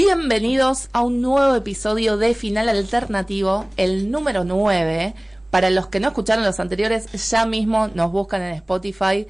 Bienvenidos a un nuevo episodio de Final Alternativo, el número 9. Para los que no escucharon los anteriores, ya mismo nos buscan en Spotify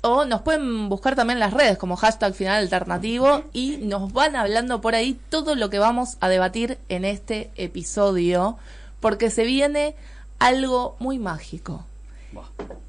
o nos pueden buscar también en las redes como hashtag Final Alternativo y nos van hablando por ahí todo lo que vamos a debatir en este episodio porque se viene algo muy mágico.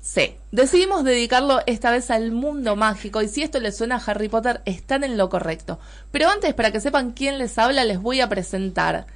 Sí, decidimos dedicarlo esta vez al mundo mágico y si esto les suena a Harry Potter están en lo correcto. Pero antes, para que sepan quién les habla, les voy a presentar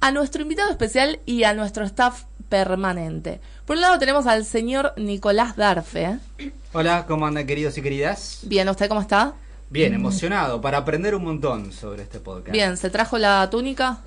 a nuestro invitado especial y a nuestro staff permanente. Por un lado tenemos al señor Nicolás Darfe. Hola, ¿cómo andan queridos y queridas? Bien, ¿usted cómo está? Bien, emocionado para aprender un montón sobre este podcast. Bien, ¿se trajo la túnica?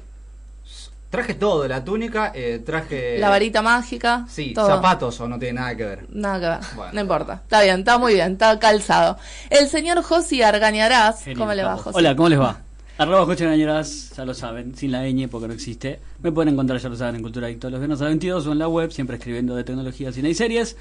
Traje todo, la túnica, eh, traje... La varita mágica. Sí, todo. zapatos o no tiene nada que ver. Nada que ver, Bueno. no importa. Está bien, está muy bien, está calzado. El señor Josi Argañarás, Genio, ¿cómo le va. Josi? Hola, ¿cómo les va? Arroba Coche Gañeras, ya lo saben, sin la ñ porque no existe. Me pueden encontrar, ya lo saben, en Cultura Adicto los viernes a las 22 o en la web, siempre escribiendo de tecnología, cine y series.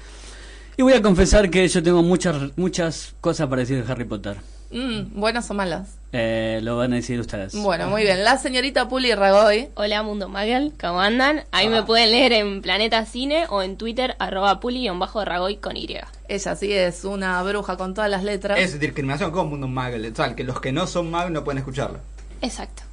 Y voy a confesar que yo tengo muchas muchas cosas para decir de Harry Potter. Mm, ¿Buenas o malas? Eh, lo van a decir ustedes. Bueno, muy bien. La señorita Puli Ragoy. Hola Mundo Magel, ¿cómo andan? Ahí me pueden leer en Planeta Cine o en Twitter arroba puli-ragoy con Y. Ella sí es una bruja con todas las letras. Es discriminación como mundo magel. O sea, que los que no son magos no pueden escucharlo. Exacto.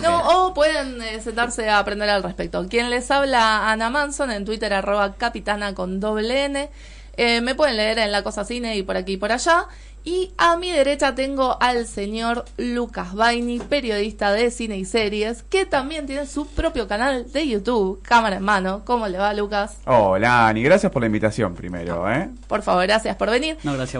No, o pueden eh, sentarse a aprender al respecto. Quien les habla, Ana Manson, en Twitter, arroba capitana con doble N. Eh, me pueden leer en La Cosa Cine y por aquí y por allá. Y a mi derecha tengo al señor Lucas Baini, periodista de cine y series, que también tiene su propio canal de YouTube, cámara en mano. ¿Cómo le va, Lucas? Hola, Ani, gracias por la invitación primero, ¿eh? Por favor, gracias por venir. No, gracias a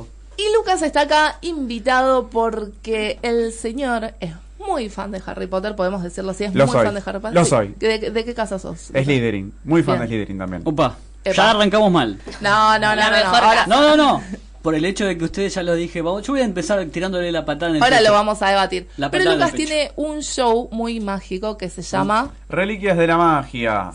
vos. Y Lucas está acá invitado porque el señor es muy fan de Harry Potter, podemos decirlo así, es Lo muy soy. fan de Harry Potter. Lo Sí. soy. ¿De, de qué casa sos? Es Slytherin, muy fan Bien. de Slytherin también. Opa, Epa. ya arrancamos mal. No, no, no, no. No, no, no. Por el hecho de que ustedes ya lo dije, vamos, yo voy a empezar tirándole la patada en el ahora pecho. lo vamos a debatir. La Pero Lucas tiene un show muy mágico que se llama... Reliquias de la magia.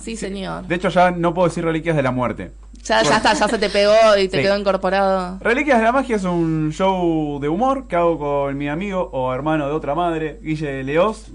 Sí, señor. De hecho, ya no puedo decir reliquias de la muerte. Ya, ya está, ya se te pegó y te Sí. quedó incorporado. Reliquias de la magia es un show de humor que hago con mi amigo o hermano de otra madre, Guille Leos,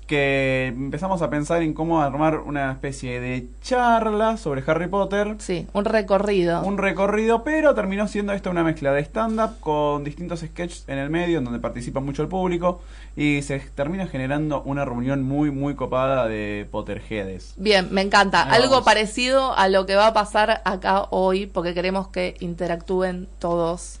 que empezamos a pensar en cómo armar una especie de charla sobre Harry Potter. Sí, un recorrido. Un recorrido, pero terminó siendo esto una mezcla de stand-up con distintos sketches en el medio, en donde participa mucho el público, y se termina generando una reunión muy, muy copada de Potterheads. Bien, me encanta. Ahí Algo vamos. parecido a lo que va a pasar acá hoy, porque queremos que interactúen todos.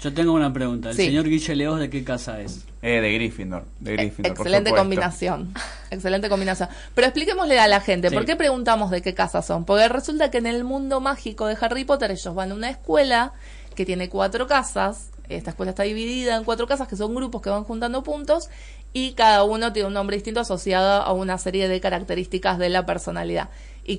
Yo tengo una pregunta. ¿El Sí. señor Guille Leos de qué casa es? Eh, de Gryffindor, de Gryffindor. por Excelente combinación. Excelente combinación. Pero expliquémosle a la gente, Sí. ¿por qué preguntamos de qué casa son? Porque resulta que en el mundo mágico de Harry Potter ellos van a una escuela que tiene cuatro casas. Esta escuela está dividida en cuatro casas que son grupos que van juntando puntos y cada uno tiene un nombre distinto asociado a una serie de características de la personalidad. Y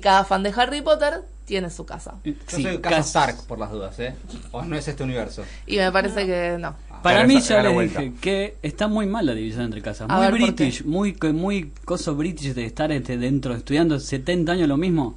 cada fan de Harry Potter tiene su casa. Yo Sí, soy Casa casa. Stark, por las dudas, ¿eh? O no es este universo. Y me parece que no. Para Pero mí ya vuelta. dije que está muy mal la división entre casas. Muy ver, ¿por british, muy muy coso british de estar este, dentro estudiando 70 años lo mismo.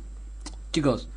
Chicos,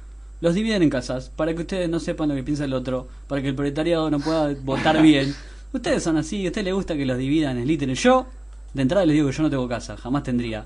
los dividen en casas para que ustedes no sepan lo que piensa el otro, para que el proletariado no pueda votar bien. Ustedes son así, a ustedes les gusta que los dividan en literal. Yo, de entrada les digo que yo no tengo casa, jamás tendría.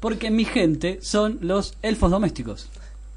Porque mi gente son los elfos domésticos.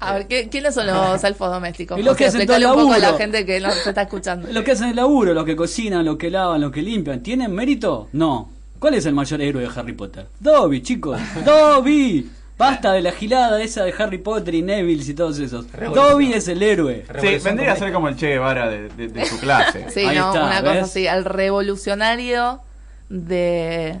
A ver, ¿qué- ¿quiénes son los elfos domésticos? Y los O que sea, hacen todo un el poco a la laburo. gente que no se está escuchando. Los que hacen el laburo, los que cocinan, los que lavan, los que limpian, ¿tienen mérito? No. ¿Cuál es el mayor héroe de Harry Potter? Dobby, chicos. Dobby. Basta de la gilada esa de Harry Potter y Neville y todos esos. Revolución. Dobby es el héroe. Sí, vendría a ser como el Che Guevara de, de- de su clase. Sí, Ahí no, está, una cosa así, el revolucionario de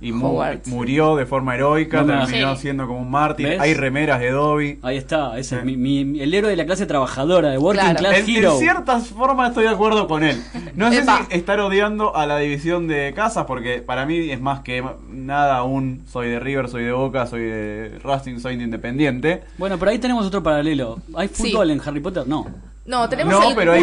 Y mu- Hogwarts. murió de forma heroica, No terminó Sí. siendo como un mártir. ¿Ves? Hay remeras de Dobby. Ahí está, ese es Sí. mi, mi- mi- el héroe de la clase trabajadora, de Working Claro. Class En, en Hero. ciertas formas estoy de acuerdo con él. No sé Epa. si estar odiando a la división de casas, porque para mí es más que nada aún soy de River, soy de Boca, soy de Racing, soy de Independiente. Bueno, pero ahí tenemos otro paralelo. ¿Hay Sí. fútbol en Harry Potter? No. No, tenemos No, el pero hay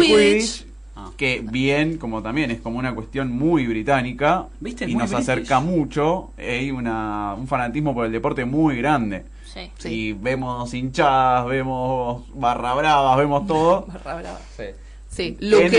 Quidditch. Ah. que bien, como también es como una cuestión muy británica ¿Viste? y Muy nos british. acerca mucho. Hay una, un fanatismo por el deporte muy grande. Sí. Sí. Y vemos hinchadas, vemos barra bravas, vemos todo. Barra brava. Sí. Sí, el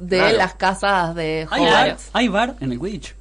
de claro. las casas de ¿Hay bar? ¿Hay bar en el Quidditch?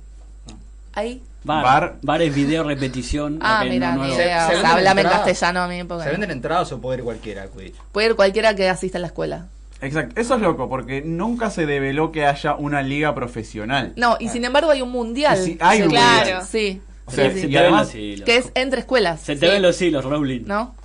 Ahí. Bar. Bar. Bar, es video repetición. Ah, no Se- se O sea, háblame en castellano a mí. Porque ¿Se venden entradas o puede ir cualquiera al Quidditch? Puede ir cualquiera que asista a la escuela. Exacto, eso es loco, porque nunca se develó que haya una liga profesional. No, y sin embargo hay un mundial. Sí, hay Sí, un Claro. mundial. Sí. O sea, sí, Se sí. te y además- ven los hilos. Que es entre escuelas. Se te Sí. ven los hilos, Rowling. ¿No?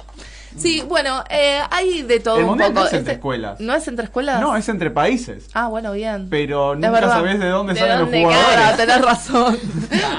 Sí, bueno, eh, hay de todo El un mundial poco. no es entre Este- escuelas. ¿No es entre escuelas? No, es entre países. Ah, bueno, bien. Pero Es nunca verdad. sabés de dónde ¿De salen dónde los jugadores. Ah, tenés razón.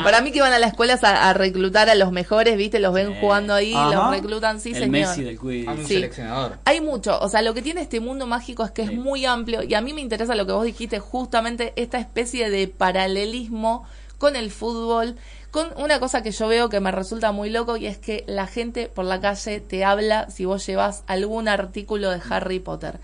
Para mí que van a las escuelas a, a reclutar a los mejores, ¿viste? Los ven jugando ahí, Ajá. los reclutan, sí, el señor. Messi del quiz. Hay un Sí. seleccionador. Hay mucho, o sea, lo que tiene este mundo mágico es que es Sí. muy amplio y a mí me interesa lo que vos dijiste, justamente esta especie de paralelismo con el fútbol, con una cosa que yo veo que me resulta muy loco y es que la gente por la calle te habla si vos llevas algún artículo de Harry Potter.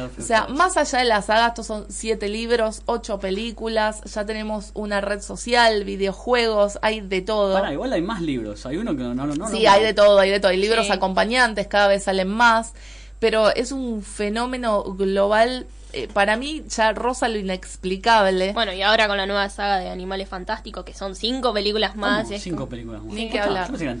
O sea, más allá de la saga, estos son siete libros, ocho películas, ya tenemos una red social, videojuegos, hay de todo. Pará, igual hay más libros. Hay uno que no, no, no Sí, no- hay de todo, hay de todo. Hay libros Sí. acompañantes, cada vez salen más, pero es un fenómeno global. Eh, para mí ya roza lo inexplicable. Bueno, y ahora con la nueva saga de Animales Fantásticos, que son cinco películas más. es Cinco como- películas más. Ni que hablar. Yo eran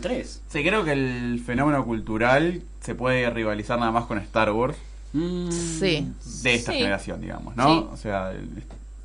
tres. Sí, creo que el fenómeno cultural se puede rivalizar nada más con Star Wars Mm, Sí. de esta Sí. generación, digamos, ¿no? Sí. O sea, el-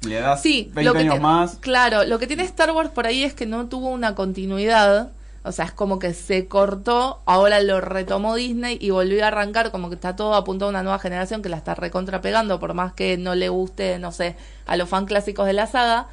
le das Sí, 20 lo que años te- más. Claro, lo que tiene Star Wars por ahí es que no tuvo una continuidad. O sea, es como que se cortó, ahora lo retomó Disney y volvió a arrancar, como que está todo apuntado a una nueva generación que la está recontrapegando, por más que no le guste, no sé, a los fan clásicos de la saga.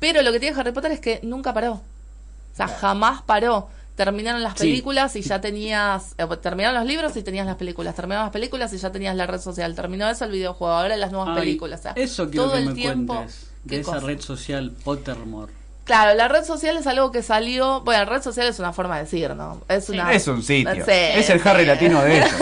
Pero lo que tiene Harry Potter es que nunca paró. O sea, jamás paró. Terminaron las Sí. películas y ya tenías. eh, terminaron los libros y tenías las películas. Terminaron las películas y ya tenías la red social. Terminó eso el videojuego. Ahora las nuevas Ay, películas. O sea, eso quiero todo que el me tiempo. cuentes. ¿Qué De esa cosa? red social Pottermore. Claro, la red social es algo que salió. Bueno, red social es una forma de decir, ¿no? Es una. Es un sitio. Es el sí. Harry latino de ellos.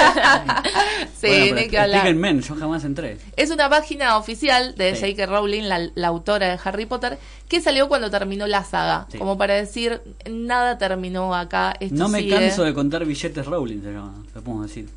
Sí, Bueno, ni pero que hablar. explíquenme, yo jamás entré. Es una página oficial de Sí. J.K. Rowling, la, la autora de Harry Potter, que salió cuando terminó la saga. Sí. Como para decir, nada terminó acá. Esto No me sigue. canso de contar billetes Rowling, se llama, lo podemos decir.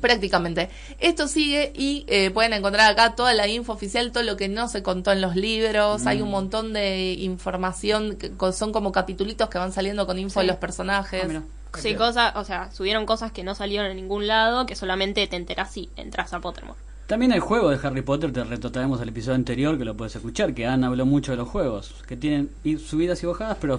Prácticamente. Esto sigue y eh, pueden encontrar acá toda la info oficial, todo lo que no se contó en los libros. Hay Mm. un montón de información, que son como capitulitos que van saliendo con info Sí. de los personajes. Ah. Sí, cosas, o sea, subieron cosas que no salieron en ningún lado, que solamente te enterás si entras a Pottermore. También el juego de Harry Potter, te retrotraemos al episodio anterior que lo puedes escuchar, que Ana habló mucho de los juegos, que tienen subidas y bajadas, pero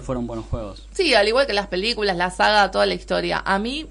fueron buenos juegos. Sí, al igual que las películas, la saga, toda la historia. A mí,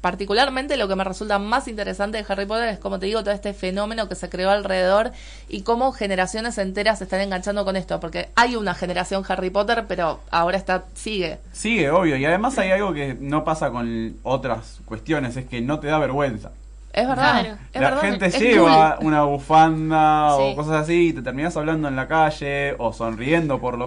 particularmente, lo que me resulta más interesante de Harry Potter es, como te digo, todo este fenómeno que se creó alrededor y cómo generaciones enteras se están enganchando con esto. Porque hay una generación Harry Potter, pero ahora está sigue. Sigue, obvio. Y además hay algo que no pasa con otras cuestiones, es que no te da vergüenza. Es verdad. Claro. Es la verdad, gente es lleva una bufanda Sí. o cosas así y te terminas hablando en la calle o sonriendo por lo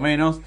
menos.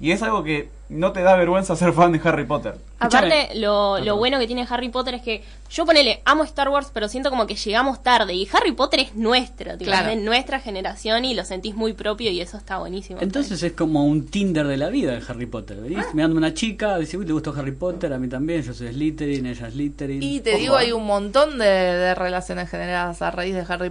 Y es algo que no te da vergüenza ser fan de Harry Potter. Aparte, lo, Ah, bueno que tiene Harry Potter es que yo ponele, amo Star Wars, pero siento como que llegamos tarde. Y Harry Potter es nuestro, tipo, Claro. es de nuestra generación y lo sentís muy propio y eso está buenísimo. Entonces es como un Tinder de la vida de Harry Potter. Venís mirando una chica, decís, uy, te gustó Harry Potter, a mí también, yo soy Slytherin, ella es Slytherin. Y te Ojo, digo, ah. hay un montón de, de relaciones generadas a raíz de Harry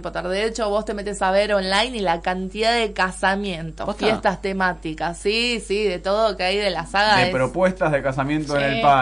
Potter. De hecho, vos te metes a ver online y la cantidad de casamientos, fiestas temáticas, sí, sí, de todo que hay de la saga. De es- propuestas de casamiento en el parque,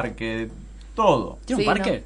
todo. ¿Tiene Sí, un parque?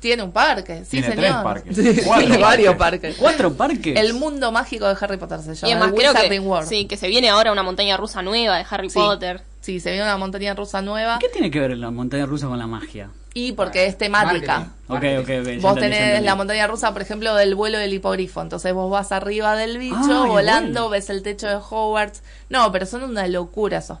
Tiene un parque, sí, Tiene señor. tres parques. Sí, Cuatro tiene varios parques. ¿Cuatro parques? El mundo mágico de Harry Potter se y llama. además el creo que, World. sí, que se viene ahora una montaña rusa nueva de Harry Sí. Potter. Sí, se viene una montaña rusa nueva ¿Qué tiene que ver la montaña rusa con la magia? y porque es temática. Marketing. Ok, ok, ok. ya Vos tenés entendí. la montaña rusa, por ejemplo, del vuelo del hipogrifo. Entonces vos vas arriba del bicho, Ay, volando, bueno. ves el techo de Hogwarts. No, pero son una locura esos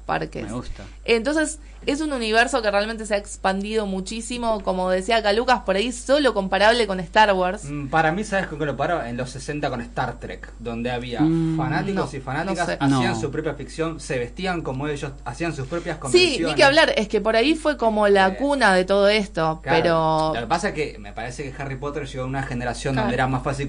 parques. Me gusta. Entonces, es un universo que realmente se ha expandido muchísimo. Como decía acá Lucas, por ahí solo comparable con Star Wars. Mm, Para mí, ¿sabes con qué lo paro? En los 60 con Star Trek, donde había Mm, fanáticos no, y fanáticas, no sé. hacían No. su propia ficción, se vestían como ellos, hacían sus propias Sí, convenciones. ni que hablar, es que por ahí fue como la Eh, cuna de todo esto, Claro. pero Lo que pasa es que me parece que Harry Potter llegó a una generación Claro. donde era más fácil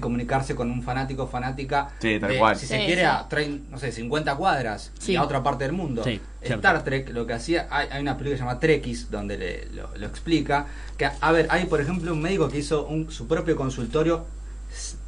comunicarse con un fanático o fanática. Sí, tal de, cual. Si Sí, se quiere, sí. a no sé, 50 cuadras Sí. y a otra parte del mundo. Sí, cierto. Star Trek lo que hacía, hay, hay una película que se llama Trekkies donde le- lo, lo explica. Que, a ver, hay por ejemplo un médico que hizo un, su propio consultorio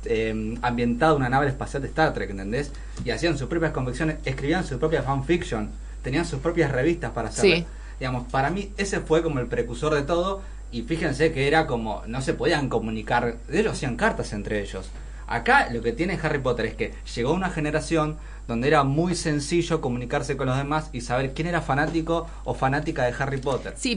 eh, ambientado en una nave espacial de Star Trek, ¿entendés? Y hacían sus propias convicciones, escribían su propia fanfiction. tenían sus propias revistas para hacer. Sí. Digamos, para mí ese fue como el precursor de todo y fíjense que era como no se podían comunicar, ellos hacían cartas entre ellos. Acá lo que tiene Harry Potter es que llegó una generación donde era muy sencillo comunicarse con los demás y saber quién era fanático o fanática de Harry Potter. Sí,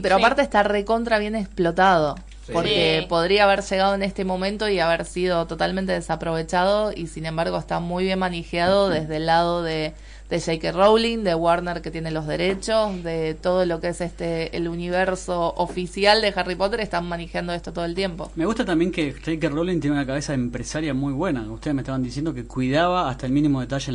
pero Sí. aparte está recontra bien explotado. Sí. Porque Sí. podría haber llegado en este momento y haber sido totalmente desaprovechado y sin embargo está muy bien manejado desde el lado de, de J.K. Rowling, de Warner que tiene los derechos, de todo lo que es este el universo oficial de Harry Potter, están manejando esto todo el tiempo. Me gusta también que J.K. Rowling tiene una cabeza empresaria muy buena. Ustedes me estaban diciendo que cuidaba hasta el mínimo detalle en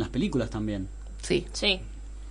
las películas también. Sí, Sí.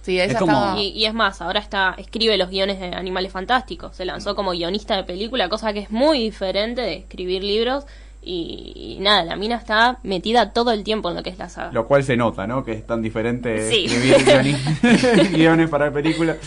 sí, ella Es como- estaba- Y, y es más, ahora está escribe los guiones de Animales Fantásticos. Se lanzó como guionista de película, cosa que es muy diferente de escribir libros. Y, y nada, la mina está metida todo el tiempo en lo que es la saga. Lo cual se nota, ¿no? Que es tan diferente Sí. escribir guiones para películas.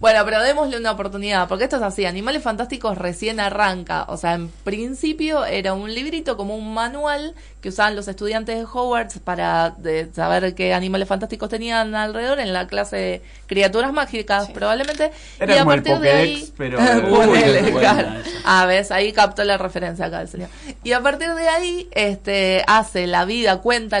Bueno, pero démosle una oportunidad, porque esto es así, Animales Fantásticos recién arranca, o sea, en principio era un librito como un manual que usaban los estudiantes de Hogwarts para de, saber qué animales fantásticos tenían alrededor en la clase de criaturas mágicas, probablemente. Era y a como el partir de Pokédex, ahí, pero- Ponele, claro. Ah, ves, ahí captó la referencia acá el señor. Y a partir de ahí, este, hace la vida, cuenta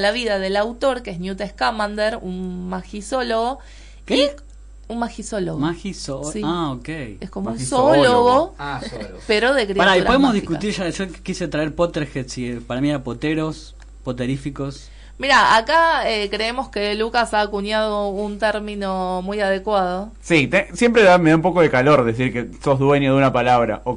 la vida del autor, que es Newt Scamander, un magisólogo. ¿Qué? Y- un magisólogo. Magisol. Sí. Ah, ok. Es como un Magisólogo. zoólogo, Ah, pero de criaturas Pará, y podemos mágicas. discutir ya. Yo quise traer Potterheads y para mí era poteros, poteríficos. Mira, acá eh, creemos que Lucas ha acuñado un término muy adecuado. Sí, te- siempre da- me da un poco de calor decir que sos dueño de una palabra o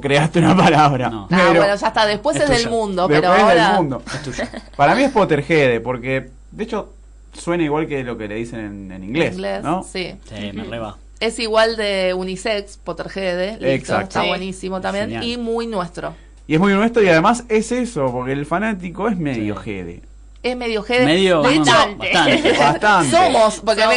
creaste una palabra. No. Ah, Pero bueno, ya está, después es es, del mundo, después pero del ahora... mundo. Es tuyo. Para mí es Potterhead, porque de hecho suena igual que lo que le dicen en, en inglés, Inglés, ¿no? sí. Sí, me reba. Es igual de unisex, Potterhead, Exacto. está Sí. buenísimo también Genial. y muy nuestro. Y es muy honesto y además es eso, porque el fanático es medio Sí. jede. Es medio jede. Medio. de no, hecho, Bastante. bastante. Bastante. Somos, porque me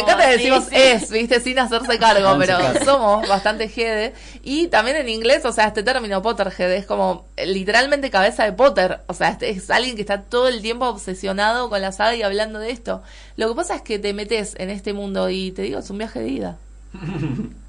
encanta sí, decimos sí. es, viste, sin hacerse cargo, pero somos bastante jede. Y también en inglés, o sea, este término Potterhead es como eh, literalmente cabeza de Potter. O sea, este es alguien que está todo el tiempo obsesionado con la saga y hablando de esto. Lo que pasa es que te metes en este mundo y te digo, es un viaje de ida.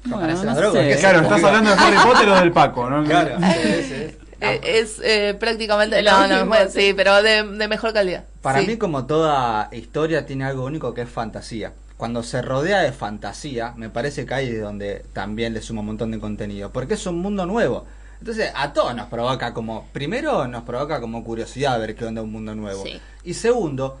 No droga, que Claro, estás hablando de Harry Potter o del Paco, ¿no? Claro, sí, sí. Eh, es eh, prácticamente, no, no, bueno, sí. pero de, de mejor calidad. Para Sí. mí, como toda historia, tiene algo único que es fantasía. Cuando se rodea de fantasía, me parece que ahí es donde también le suma un montón de contenido. Porque es un mundo nuevo. Entonces, a todos nos provoca como. Primero, nos provoca como curiosidad ver qué onda un mundo nuevo. Sí. Y segundo,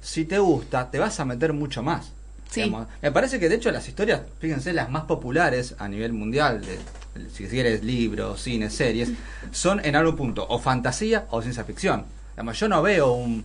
si te gusta, te vas a meter mucho más. Sí. Digamos, Me parece que de hecho las historias, fíjense, las más populares a nivel mundial, de, si quieres libros, cine, series, son en algún punto o fantasía o ciencia ficción. Digamos, yo no veo un...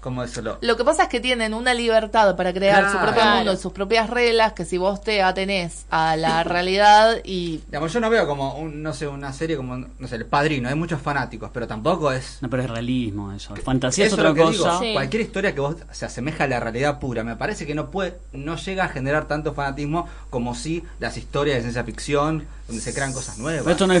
¿Cómo decirlo? Lo que pasa es que tienen una libertad para crear su propio Claro. mundo y sus propias reglas que si vos te atenés a la realidad y Digamos, yo no veo como, un, no sé, una serie como, no sé, El Padrino, hay muchos fanáticos, pero tampoco es... No, pero es realismo eso. Fantasía es Eso otra lo que cosa. digo, Sí. Cualquier historia que vos se asemeja a la realidad pura, me parece que no puede, no llega a generar tanto fanatismo como si las historias de ciencia ficción, donde se crean cosas nuevas. Pero esto no es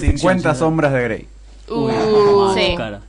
50 ficción, sino- sombras de Grey. Uy, Uh, sí. cara.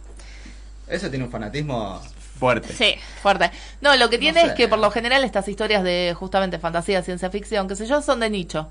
Eso tiene un fanatismo Fuerte. Sí. fuerte. No, lo que tiene sé. es que por lo general estas historias de justamente fantasía, ciencia ficción, qué sé yo, son de nicho.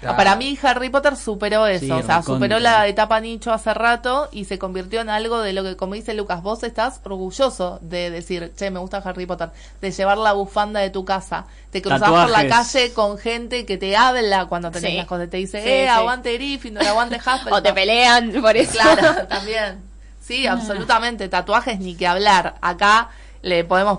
Claro. Para mí Harry Potter superó eso, Sí, o sea, superó la etapa nicho hace rato y se convirtió en algo de lo que, como dice Lucas, vos estás orgulloso de decir, che, me gusta Harry Potter, de llevar la bufanda de tu casa, te cruzás por la calle con gente que te habla cuando tenés Sí. las cosas, te dice, Sí, eh, sí. aguante Gryffindor, aguante Hufflepuff. O te pelean por eso. Claro, también. Sí, absolutamente. Tatuajes ni que hablar. Acá le podemos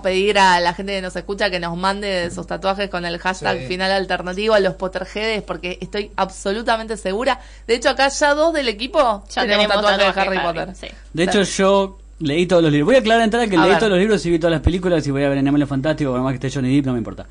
pedir a la gente que nos escucha que nos mande sus tatuajes con el hashtag Sí. final alternativo a los Potterheads porque estoy absolutamente segura. De hecho, acá ya dos del equipo Ya tenemos tenemos tatuajes de Harry Potter. sí. De hecho, yo leí todos los libros. Voy a aclarar entrar que A leí ver. todos los libros y vi todas las películas y voy a ver Animales Fantásticos, por más que esté Johnny Depp, no me importa.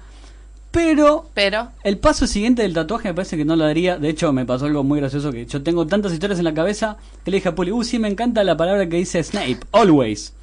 Pero Pero, el paso siguiente del tatuaje me parece que no lo daría. De hecho, me pasó algo muy gracioso que yo tengo tantas historias en la cabeza que le dije a Puli, uh, sí, me encanta la palabra que dice Snape, always.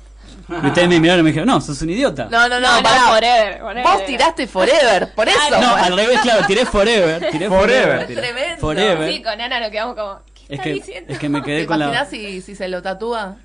Y ustedes me miraron y me dijeron, no, sos un idiota. no, no, no, No, forever, forever. Vos tiraste Forever, por eso. No, al revés, claro, tiré Forever. Tiré Forever. tiré. Tremendo. Forever. Sí, con Ana nos quedamos como, ¿qué Es está que, diciendo? es que me ¿Te quedé con imaginas la... si, si se lo tatúa?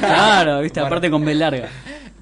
Claro, viste, aparte con B larga.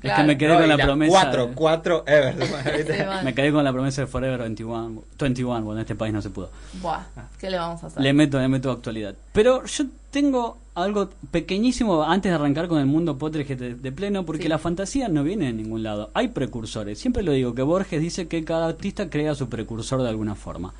Es Claro. que me quedé No, con la las promesa. Cuatro, de- cuatro, ever. Sí, van. me quedé con la promesa de Forever 21, 21 bueno, en este país no se pudo. Buah, ¿qué le vamos a hacer? Le meto, le meto actualidad. Pero yo tengo algo pequeñísimo antes de arrancar con el mundo Potterhead de, de pleno, porque Sí. la fantasía no viene de ningún lado. Hay precursores. Siempre lo digo, que Borges dice que cada artista crea su precursor de alguna forma.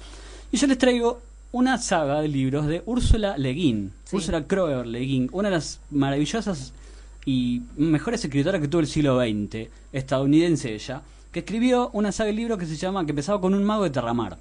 Y yo les traigo una saga de libros de Úrsula Le Guin. Sí. Úrsula Kroeber Le Guin, una de las maravillosas y mejores escritoras que tuvo el siglo XX, estadounidense ella, que escribió una saga de libros que se llama, que empezaba con un mago de Terramar,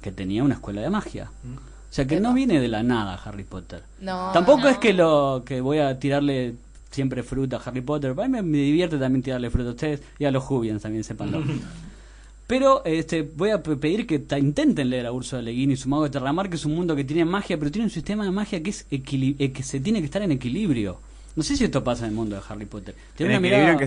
que tenía una escuela de magia. O sea que no viene de la nada Harry Potter. No, Tampoco no. es que lo que voy a tirarle siempre fruta a Harry Potter. A mí me, me divierte también tirarle fruta a ustedes y a los Jubians también, sepanlo. Pero este, voy a pe- pedir que intenten leer a Ursula Le Guin y su mago de Terramar, que es un mundo que tiene magia, pero tiene un sistema de magia que es eh, que se tiene que estar en equilibrio. No sé si esto pasa en el mundo de Harry Potter. Tiene ¿En una mirada- en qué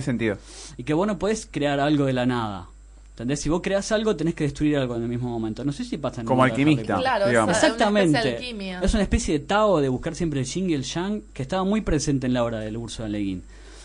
sentido? y que vos no podés crear algo de la nada. ¿Entendés? Si vos creás algo, tenés que destruir algo en el mismo momento. No sé si pasa en el Como mundo de Harry alquimista. Potter. Claro, Exactamente. Una de. Es una especie de Tao de buscar siempre el yin y el yang que estaba muy presente en la obra del Urso de Leguín.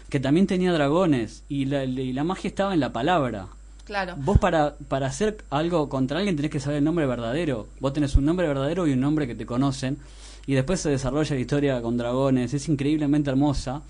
Que también tenía dragones y la, y la magia estaba en la palabra. Claro. Vos para, para hacer algo contra alguien tenés que saber el nombre verdadero. Vos tenés un nombre verdadero y un nombre que te conocen. Y después se desarrolla la historia con dragones. Es increíblemente hermosa.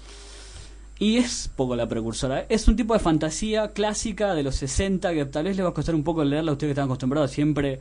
Y es poco la precursora. Es un tipo de fantasía clásica de los 60 que tal vez le va a costar un poco leerla a ustedes que están acostumbrados siempre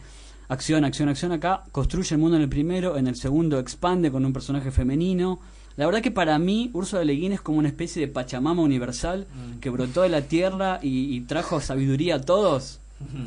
acción, acción, acción acá. Construye el mundo en el primero, en el segundo expande con un personaje femenino. La verdad que para mí Úrsula Le Guin es como una especie de Pachamama universal que brotó de la tierra y, y trajo sabiduría a todos.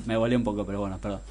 Me volé un poco, pero bueno, perdón.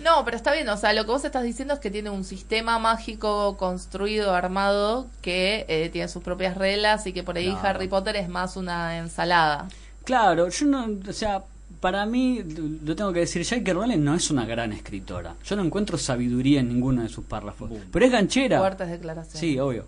No, pero está bien, o sea, lo que vos estás diciendo es que tiene un sistema mágico construido, armado, que eh, tiene sus propias reglas y que por ahí. Harry Potter es más una ensalada. Claro, yo no, o sea, para mí, lo tengo que decir, J.K. Rowling no es una gran escritora. Yo no encuentro sabiduría en ninguno de sus párrafos. Pero es ganchera. Fuertes declaraciones. Sí, obvio.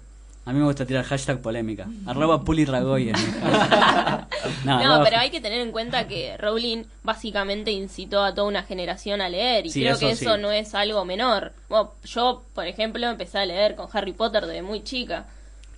A mí me gusta tirar hashtag polémica. Arroba puliragoyen. no, No, no, pero hay que tener en cuenta que Rowling básicamente incitó a toda una generación a leer y Sí, creo eso que sí. eso no es algo menor. Bueno, yo, por ejemplo, empecé a leer con Harry Potter desde muy chica.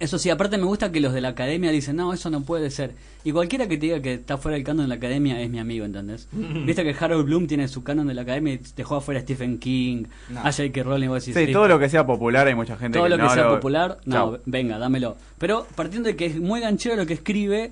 Eso sí, aparte me gusta que los de la academia dicen, no, eso no puede ser. Y cualquiera que te diga que está fuera del canon de la academia es mi amigo, ¿entendés? Viste que Harold Bloom tiene su canon de la academia y dejó afuera a Stephen King, No. a J.K. Rowling, vos decís, Sí, "Listo". todo lo que sea popular hay mucha gente todo que lo que no sea lo- popular, no, venga, dámelo. Pero partiendo de que es muy ganchero lo que escribe,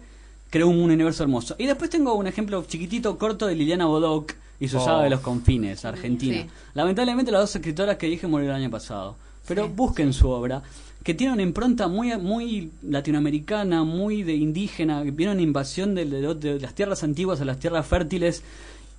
creó un universo hermoso. Y después tengo un ejemplo chiquitito, corto de Liliana Bodoc y su Oh. saga de los confines, Argentina. Sí. Lamentablemente las dos escritoras que dije murieron el año pasado. Pero Sí. busquen su obra, que tiene una impronta muy muy latinoamericana, muy de indígena, que viene una invasión de, de- de las tierras antiguas a las tierras fértiles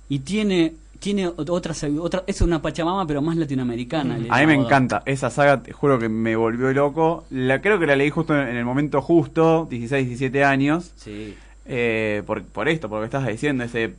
y tiene tiene otra, otra es una pachamama pero más latinoamericana. A mí me encanta esa saga, te juro que me volvió loco. La creo que la leí justo en el momento justo, 16, 17 años, Sí. eh, por, por esto, por lo que estás diciendo, ese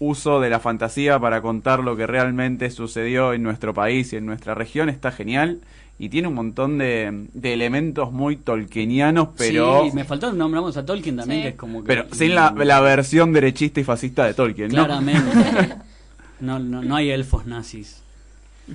uso de la fantasía para contar lo que realmente sucedió en nuestro país y en nuestra región está genial y tiene un montón de, de elementos muy tolkienianos, pero Sí, me faltó nombramos a Tolkien también, Sí. que es como que... pero sin la, la versión derechista y fascista de Tolkien, ¿no? Claramente. No, no, no hay elfos nazis.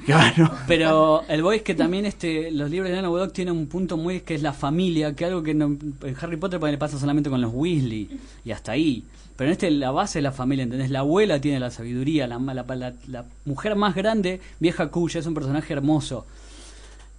Claro. Pero el boy es que también este, los libros de Bodoc tienen un punto muy que es la familia, que algo que no- en Harry Potter le pasa solamente con los Weasley y hasta ahí. Pero en este la base es la familia, ¿entendés? La abuela tiene la sabiduría, la, la, la- la mujer más grande, vieja cuya, es un personaje hermoso.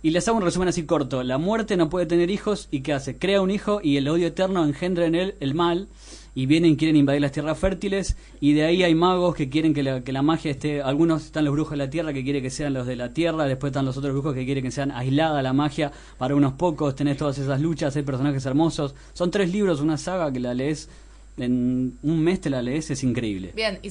Y les hago un resumen así corto. La muerte no puede tener hijos y ¿qué hace? Crea un hijo y el odio eterno engendra en él el mal y vienen quieren invadir las tierras fértiles y de ahí hay magos que quieren que la, que la magia esté... Algunos están los brujos de la tierra que quieren que sean los de la tierra, después están los otros brujos que quieren que sean aislada la magia para unos pocos, tenés todas esas luchas, hay personajes hermosos. Son tres libros, una saga que la lees en un mes te la lees, es increíble. Bien, y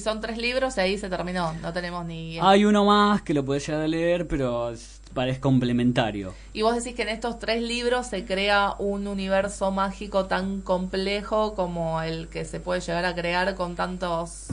son tres libros y ahí se terminó. No tenemos ni. Hay uno más que lo podés llegar a leer, pero es, es complementario. Y vos decís que en estos tres libros se crea un universo mágico tan complejo como el que se puede llegar a crear con tantos.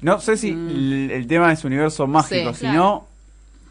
No sé si Mm. el, el tema es universo mágico, Sí, sino claro.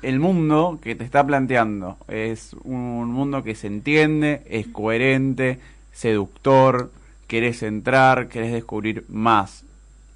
el mundo que te está planteando. Es un mundo que se entiende, es coherente, seductor, querés entrar, querés descubrir más.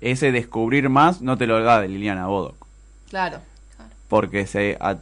Ese descubrir más no te lo da de Liliana Bodoc, Claro. porque se a-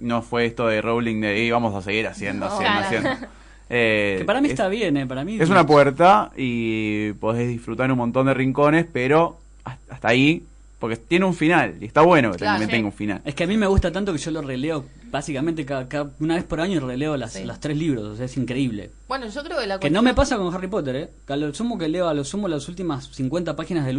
no fue esto de Rowling de "Y vamos a seguir haciendo, No. haciendo, Claro. haciendo. Eh, Que para mí es- está bien, ¿eh? Para mí Es una puerta y podés disfrutar un montón de rincones, pero hasta hasta ahí, porque tiene un final y está bueno que Claro, también sí. tenga un final. Es que a mí me gusta tanto que yo lo releo básicamente cada, cada- una vez por año releo las, Sí. las tres libros, o sea, es increíble. Bueno, yo creo que la Que no me pasa con Harry Potter, ¿eh? Que a lo sumo que leo, a lo sumo las últimas 50 páginas del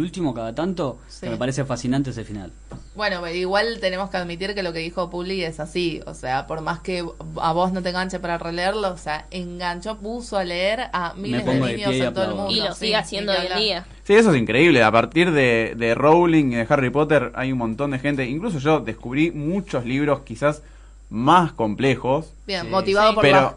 último cada tanto, Sí. que me parece fascinante ese final. Bueno, pero igual tenemos que admitir que lo que dijo Puli es así. O sea, por más que a vos no te enganche para releerlo, o sea, enganchó, puso a leer a miles de niños en todo el mundo. Y lo sí, sigue haciendo ni hoy en día. Sí, eso es increíble. A partir de, de Rowling y de Harry Potter hay un montón de gente. Incluso yo descubrí muchos libros quizás más complejos. Bien, Sí. motivado Sí. por pero la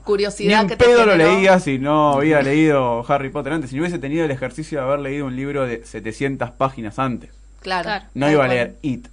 curiosidad ni que te pedo lo leía si no había leído Harry Potter antes. Si no hubiese tenido el ejercicio de haber leído un libro de 700 páginas antes. Claro. Claro. No iba a leer It.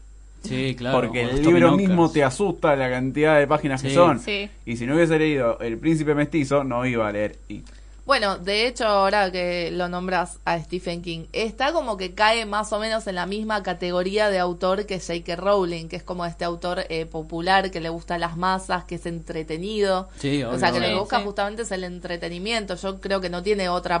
Sí, claro. porque el libro mismo te asusta la cantidad de páginas que son. Sí. Y si no hubiese leído El Príncipe Mestizo, no iba a leer It. Bueno, de hecho, ahora que lo nombras a Stephen King, está como que cae más o menos en la misma categoría de autor que J.K. Rowling, que es como este autor eh, popular que le gusta a las masas, que es entretenido. Sí, o sea, que lo que busca Sí. justamente es el entretenimiento. Yo creo que no tiene otra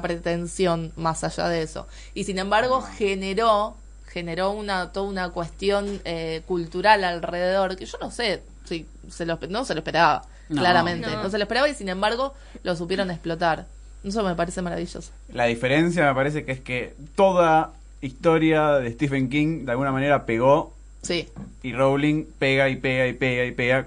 pretensión más allá de eso. Y sin embargo, generó generó una toda una cuestión eh, cultural alrededor que yo no sé si se lo, no se lo esperaba No. claramente No. no se lo esperaba y sin embargo lo supieron explotar eso me parece maravilloso La diferencia me parece que es que toda historia de Stephen King de alguna manera pegó sí y Rowling pega y pega y pega y pega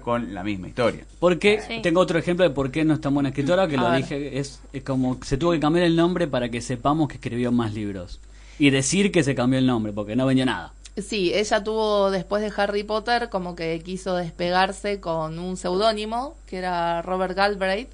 con la misma historia. Porque Sí. tengo otro ejemplo de por qué no es tan buena escritora, que A lo ver. dije, es, es como que se tuvo que cambiar el nombre para que sepamos que escribió más libros. Y decir que se cambió el nombre, porque no vendió nada. Sí, ella tuvo después de Harry Potter como que quiso despegarse con un seudónimo que era Robert Galbraith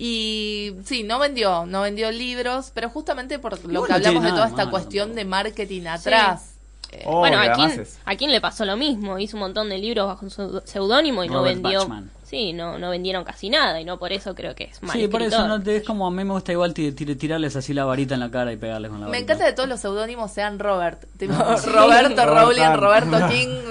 y sí, no vendió, no vendió libros, pero justamente por lo que hablamos de toda esta malo cuestión de marketing atrás. Eh, Oh, bueno, a es- a Kim le pasó lo mismo. Hizo un montón de libros bajo su seudónimo y no vendió. Bachman. Sí, no, no vendieron casi nada y no por eso creo que es mal sí, por eso no te, es como a mí me gusta igual ti- ti- tirarles así la varita en la cara y pegarles con la me varita. encanta que todos los seudónimos sean Robert, tipo Sí. Roberto Robert Rowling. Roberto King,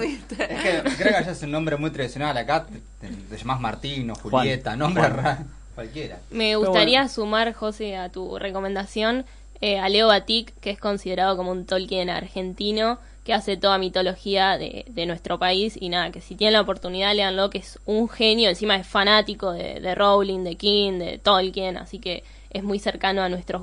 ¿viste? Es que creo que allá es un nombre muy tradicional. Acá te, te- te llamás Martino, Juan. Julieta, nombre raro. Cualquiera. Me gustaría sumar, José, a tu recomendación eh, a Leo Batik, que es considerado como un Tolkien argentino, que hace toda mitología de, de nuestro país. Y nada, que si tienen la oportunidad, leanlo, que es un genio, encima es fanático de, de Rowling, de King, de Tolkien, así que es muy cercano a nuestros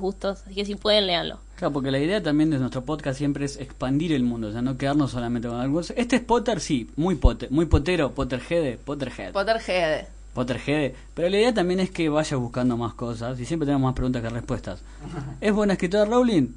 gustos. Así que si pueden, leanlo. Claro, porque la idea también de nuestro podcast siempre es expandir el mundo, o sea, no quedarnos solamente con algo. Este es Potter, sí, muy poter, muy potero, Potterhead, Potterhead, Potterhead. Potterhead, pero la idea también es que vayas buscando más cosas y siempre tenemos más preguntas que respuestas. ¿Es buena escritora Rowling?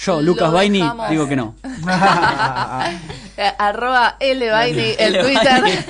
Yo, Lucas Baini, digo que no. Arroba L el L. Twitter.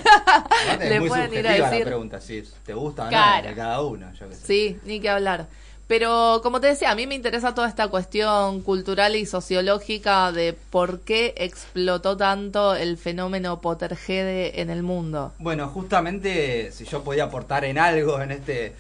Le pueden ir a subjetiva la decir. pregunta, si te gusta o no, Claro. de cada uno. Yo qué sé. Sí, ni que hablar. Pero como te decía, a mí me interesa toda esta cuestión cultural y sociológica de por qué explotó tanto el fenómeno Potterhead en el mundo. Bueno, justamente si yo podía aportar en algo en este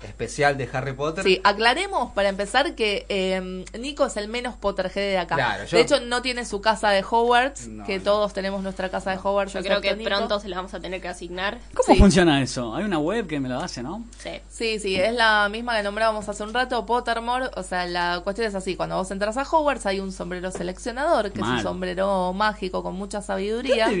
especial de Harry Potter. Sí, aclaremos para empezar que eh, Nico es el menos Potterhead de acá. Claro, yo- De hecho, no tiene su casa de Hogwarts, No, que no. todos tenemos nuestra casa de Hogwarts. Yo creo que Nico. pronto se la vamos a tener que asignar. ¿Cómo Sí. funciona eso? Hay una web que me lo hace, ¿no? Sí. Sí, sí, es la misma que nombrábamos hace un rato, Pottermore. O sea, la cuestión es así: cuando vos entras a Hogwarts, hay un sombrero seleccionador, que es un sombrero mágico con mucha ¿De sabiduría. dónde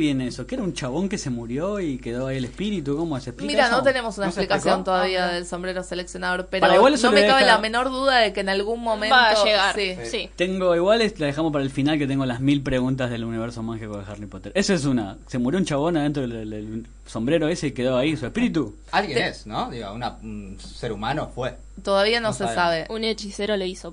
viene eso? ¿Que era un chabón que se murió y quedó ahí el espíritu? ¿Cómo se explica Mira, eso? no tenemos una ¿No se explicación todavía Ah, del sombrero seleccionador, pero Para, igual no me cabe la menor duda de que en algún momento Va a llegar. Sí. Sí. Tengo, igual la dejamos para el final que tengo las mil preguntas del universo mágico de Harry Potter. Esa es una. Se murió un chabón adentro del, del sombrero ese y quedó ahí su espíritu. Alguien De- es, ¿no? Digo, una- un ser humano fue. Todavía no, No se sabe. Un hechicero lo hizo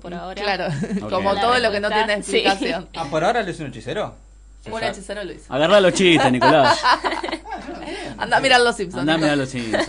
por ahora. Claro, como La todo lo que no tiene sí. explicación. Ah, por ahora le es un hechicero. Un hechicero lo hizo. Agarrá los chistes, Nicolás. Anda a mirar los Simpsons. Andá a mirar los Simpsons.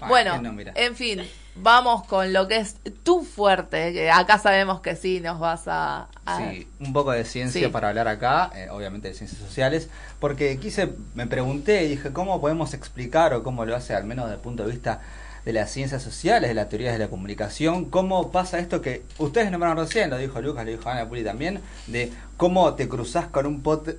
Ah, Bueno, ¿quién no mira? en fin, vamos con lo que es tu fuerte, que acá sabemos que sí nos vas a... a- Sí, un poco de ciencia Sí. para hablar acá, eh, obviamente de ciencias sociales, porque quise, me pregunté y dije, ¿cómo podemos explicar o cómo lo hace, al menos desde el punto de vista de las ciencias sociales, de las teorías de la comunicación, cómo pasa esto que ustedes nombraron recién, lo dijo Lucas, lo dijo Ana Puli también, de cómo te cruzás con un pot,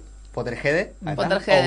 Potterhead, o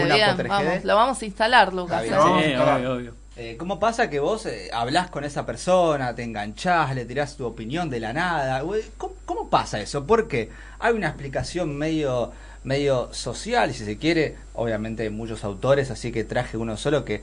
una bien, vamos, lo vamos a instalar, Lucas. Bien. ¿eh? Sí, obvio, obvio. Eh, ¿Cómo pasa que vos eh, hablás con esa persona, te enganchás, le tirás tu opinión de la nada? ¿Cómo, cómo pasa eso? Porque hay una explicación medio, medio social, si se quiere. Obviamente hay muchos autores, así que traje uno solo que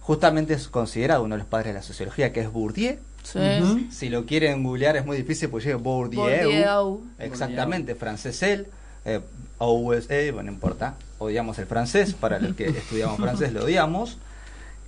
justamente es considerado uno de los padres de la sociología, que es Bourdieu. Sí. Si lo quieren googlear es muy difícil porque llega Bourdieu. Bourdieu. Exactamente, francés él. Eh, OUSE, bueno, no importa. Odiamos el francés, para los que estudiamos francés lo odiamos.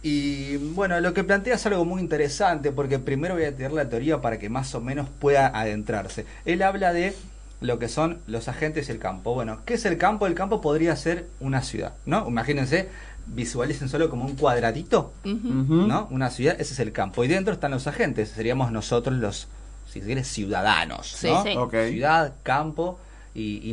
Y bueno, lo que plantea es algo muy interesante porque primero voy a tirar la teoría para que más o menos pueda adentrarse. Él habla de lo que son los agentes y el campo. Bueno, ¿qué es el campo? El campo podría ser una ciudad, ¿no? Imagínense, visualicen solo como un cuadradito. ¿no? Una ciudad, ese es el campo. Y dentro están los agentes, seríamos nosotros los, si se quiere, ciudadanos, Sí, ¿no? sí. Ciudad, campo y, y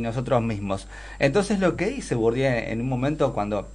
nosotros mismos. Entonces lo que dice Bourdieu en un momento cuando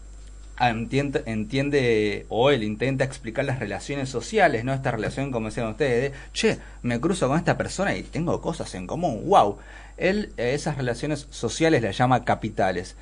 entiende, o él intenta explicar las relaciones sociales, ¿no? Esta relación, como decían ustedes, de, che, me cruzo con esta persona y tengo cosas en común, wow. Él eh, esas relaciones sociales las llama capitales.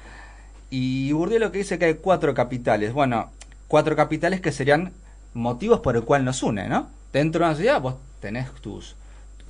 Y Bourdieu lo que dice que hay cuatro capitales. Bueno, cuatro capitales que serían motivos por el cual nos une, ¿no? Dentro de una ciudad vos tenés tus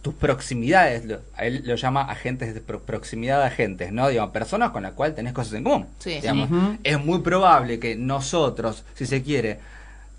tus proximidades, lo- a él lo llama agentes de pro- proximidad de agentes, ¿no? Digamos, personas con las cuales tenés cosas en común. Sí. Digamos. Es muy probable que nosotros, si se quiere,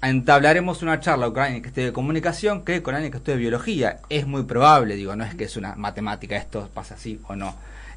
entablaremos una charla con alguien que esté de comunicación que con alguien que esté de biología. Es muy probable, digo, no es que es una matemática, esto pasa así o no.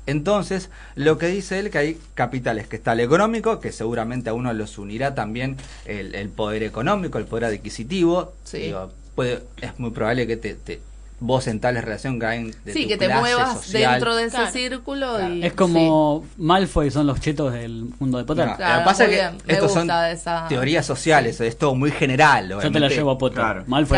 Entonces, lo que dice él que hay capitales, que está el económico, que seguramente a uno los unirá también el, el poder económico, el poder adquisitivo. Sí. Digo, puede, es muy probable que te, te- vos en tales relación de Sí, tu que te clase muevas social. dentro de ese Claro. círculo Claro. y... Es como Malfoy son los chetos del mundo de Potter. No, Claro, lo que pasa es que estos son esa- teorías sociales, es todo muy general. Yo te la obviamente. llevo a Potter. Claro. Malfoy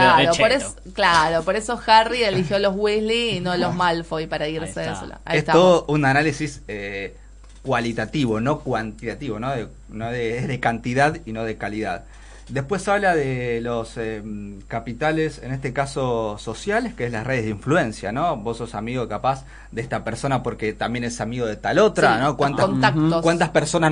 era Claro por, cheto. eso, claro, por eso Harry eligió los Weasley y no los Malfoy para irse de está. eso. Ahí es estamos. todo un análisis eh, cualitativo, no cuantitativo, no, de, no de, es de cantidad y no de calidad. Después habla de los eh, capitales, en este caso sociales, que es las redes de influencia, ¿no? Vos sos amigo capaz de esta persona porque también es amigo de tal otra, Sí, ¿no? ¿Cuántas, contactos. ¿Cuántas personas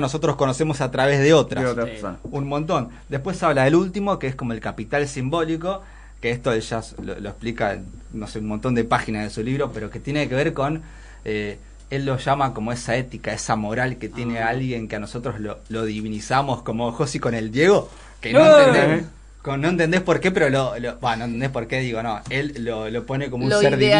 nosotros conocemos a través de otras? De otra Sí. persona. Un montón. Después habla del último, que es como el capital simbólico, que esto él ya s- lo, lo explica en, no sé, un montón de páginas de su libro, pero que tiene que ver con, eh, él lo llama como esa ética, esa moral que tiene Ah. alguien que a nosotros lo, lo divinizamos como Josi con el Diego, que no ¡Eh! entendés, con, no entendés por qué, pero lo, lo- bueno, no entendés por qué, digo, no, él lo, lo pone como un Lo ser divino.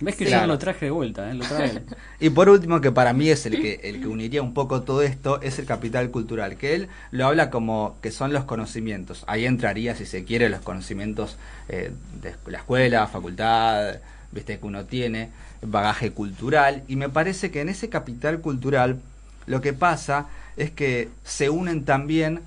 ¿Ves que Sí. yo no lo traje de vuelta? ¿eh? Lo trae. Y por último, que para mí es el que, el que uniría un poco todo esto, es el capital cultural, que él lo habla como que son los conocimientos. Ahí entraría, si se quiere, los conocimientos eh, de la escuela, facultad, viste que uno tiene, bagaje cultural. Y me parece que en ese capital cultural lo que pasa es que se unen también,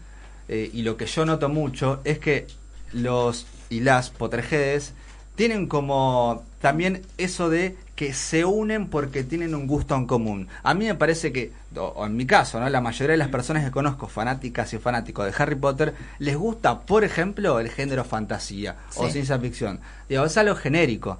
eh, y lo que yo noto mucho, es que los y las Potterheads tienen como también eso de que se unen porque tienen un gusto en común. A mí me parece que, o, en mi caso, ¿no? la mayoría de las personas que conozco, fanáticas y fanáticos de Harry Potter, les gusta, por ejemplo, el género fantasía o ciencia ficción. Digo, es algo genérico.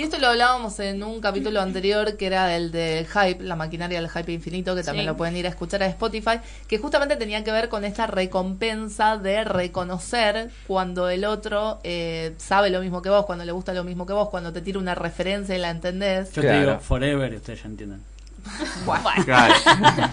Y esto lo hablábamos en un capítulo anterior que era el de Hype, la maquinaria del Hype infinito, que también Sí. lo pueden ir a escuchar a Spotify, que justamente tenía que ver con esta recompensa de reconocer cuando el otro eh, sabe lo mismo que vos, cuando le gusta lo mismo que vos, cuando te tira una referencia y la entendés. Yo Claro. te digo forever y ustedes ya entienden. Buah. Claro.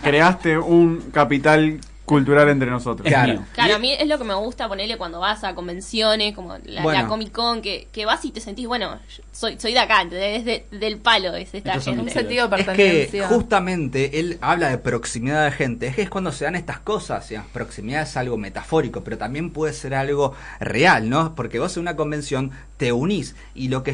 Creaste un capital cultural entre nosotros. Claro. Claro, a mí es lo que me gusta ponerle cuando vas a convenciones, como la, Bueno. la Comic Con, que, que vas y te sentís, bueno, yo soy, soy de acá, ¿entendés? De- del palo, es esta Estos Un sentido de Es que pertenencia. justamente él habla de proximidad de gente. Es que es cuando se dan estas cosas. digamos, proximidad es algo metafórico, pero también puede ser algo real, ¿no? Porque vos en una convención te unís. Y lo que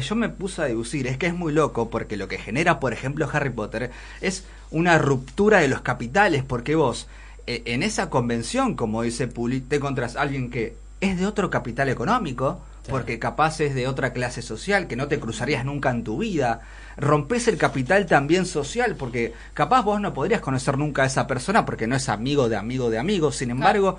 yo me puse a deducir es que es muy loco, porque lo que genera, por ejemplo, Harry Potter es una ruptura de los capitales, porque vos en esa convención, como dice Puli, te encontrás a alguien que es de otro capital económico, porque capaz es de otra clase social que no te cruzarías nunca en tu vida. Rompes el capital también social, porque capaz vos no podrías conocer nunca a esa persona porque no es amigo de amigo de amigo. Sin embargo,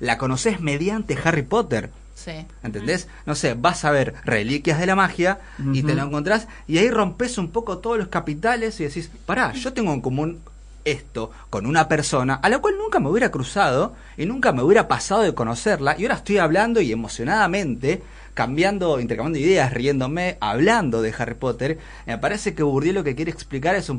la conoces mediante Harry Potter. Sí. ¿Entendés? No sé, vas a ver reliquias de la magia y te lo encontrás y ahí rompes un poco todos los capitales y decís, pará, yo tengo en común esto con una persona a la cual nunca me hubiera cruzado y nunca me hubiera pasado de conocerla y ahora estoy hablando y emocionadamente cambiando, intercambiando ideas, riéndome, hablando de Harry Potter, me parece que Bourdieu lo que quiere explicar es un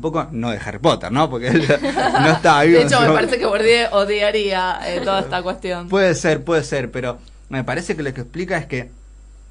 poco, no de Harry Potter, ¿no? Porque él no está vivo. De hecho, me parece que Bourdieu odiaría eh, toda esta cuestión. Puede ser, puede ser, pero me parece que lo que explica es que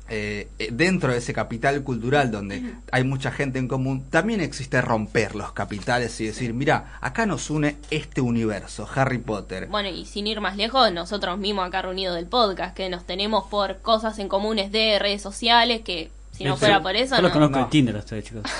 eh, eh, dentro de ese capital cultural donde hay mucha gente en común, también existe romper los capitales y decir, mira, acá nos une este universo, Harry Potter. Bueno, y sin ir más lejos, nosotros mismos acá reunidos del podcast, que nos tenemos por cosas en comunes de redes sociales, que si no Sí, fuera por eso, Yo los no. conozco No. de Tinder ustedes, chicos.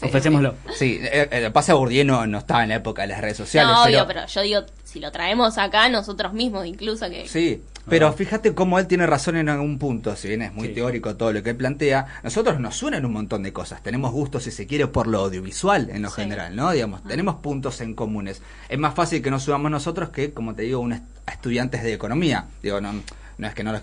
Sí, Ofrecémoslo. Sí, eh, eh, pasa Bourdieu no, no estaba en la época de las redes sociales. No, pero- obvio, pero yo digo, si lo traemos acá, nosotros mismos, incluso que... Sí, pero Ah. fíjate cómo él tiene razón en algún punto, si bien es muy Sí. teórico todo lo que él plantea, nosotros nos unen un montón de cosas, tenemos gustos si se quiere por lo audiovisual en lo Sí. general, ¿no? Digamos, tenemos puntos en comunes. Es más fácil que nos subamos nosotros que, como te digo, un est- a estudiantes de economía. Digo, no, no es que no los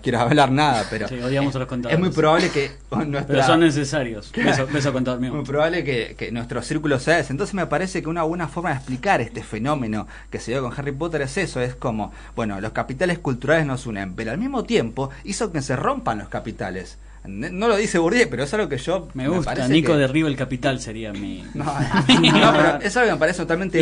quiera hablar nada, pero Sí, odiamos a los contadores. es muy probable que nuestra... Pero son necesarios. Beso, beso contador mío. Muy probable que, que nuestro círculo sea ese. Entonces me parece que una buena forma de explicar este fenómeno que se dio con Harry Potter es eso, es como, bueno, los capitales culturales nos unen, pero al mismo tiempo hizo que se rompan los capitales. No lo dice Bourdieu, pero es algo que yo... Me gusta. parece Nico que- derriba el capital sería mi. No, no, pero es algo que me parece totalmente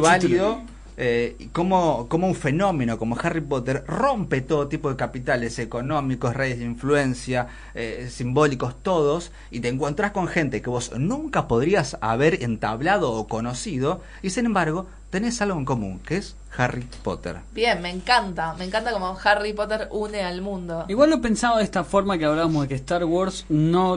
válido. Eh, como un fenómeno como Harry Potter rompe todo tipo de capitales económicos, redes de influencia, eh, simbólicos, todos, y te encontrás con gente que vos nunca podrías haber entablado o conocido, y sin embargo tenés algo en común, que es Harry Potter. Bien, me encanta. Me encanta como Harry Potter une al mundo. Igual lo pensaba de esta forma que hablábamos de que Star Wars no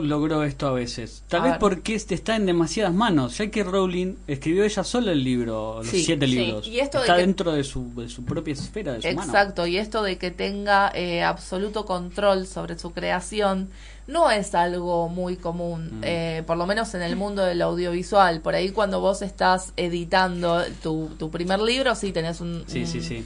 logró esto a veces. Tal A vez ver. porque este está en demasiadas manos. Ya que Rowling escribió ella sola el libro, los Sí, siete sí. libros. Y esto de está que- dentro de su, de su propia esfera, de su mano. Exacto, y esto de que tenga eh, absoluto control sobre su creación no es algo muy común, Mm. eh, por lo menos en el mundo del audiovisual. Por ahí cuando vos estás editando tu, tu primer libro, sí tenés un, Sí, un- sí, sí.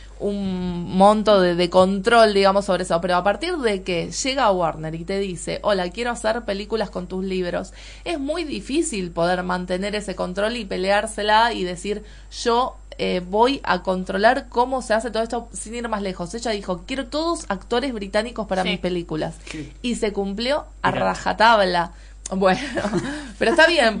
un monto de, de control, digamos, sobre eso. Pero a partir de que llega Warner y te dice, hola, quiero hacer películas con tus libros, es muy difícil poder mantener ese control y peleársela y decir, yo eh, voy a controlar cómo se hace todo esto sin ir más lejos. Ella dijo, quiero todos actores británicos para Sí. mis películas. Y se cumplió a rajatabla. Bueno, pero está bien,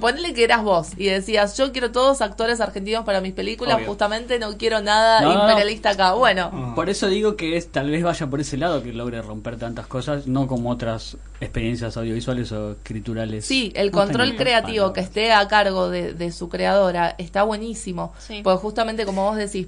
ponle que eras vos y decías, yo quiero todos actores argentinos para mis películas, Obvio. justamente no quiero nada No, no, no. imperialista acá. Bueno, Por eso digo que es tal vez vaya por ese lado que logre romper tantas cosas, no como otras experiencias audiovisuales o escriturales. Sí, el control creativo que esté a cargo de, de su creadora está buenísimo. Sí. Porque justamente como vos decís,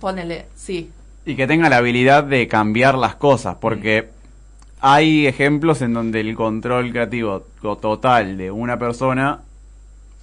ponele, sí. Y que tenga la habilidad de cambiar las cosas, porque hay ejemplos en donde el control creativo to- total de una persona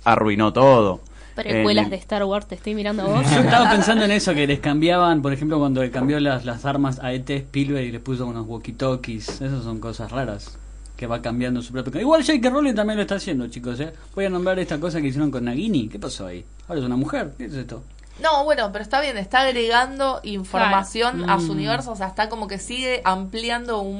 arruinó todo. Precuelas En- de Star Wars, te estoy mirando a vos. Yo estaba pensando en eso, que les cambiaban, por ejemplo, cuando le cambió las, las armas a ET Spielberg y les puso unos walkie-talkies. Esas son cosas raras. Que va cambiando su propio... Igual J.K. Rowling también lo está haciendo, chicos. ¿eh? Voy a nombrar esta cosa que hicieron con Nagini. ¿Qué pasó ahí? Ahora es una mujer. ¿Qué es esto? No, bueno, pero está bien, está agregando información Claro. a su Mm. universo, o sea, está como que sigue ampliando un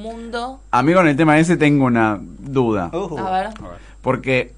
mundo. A mí con el tema ese tengo una duda. Uh, A ver. Porque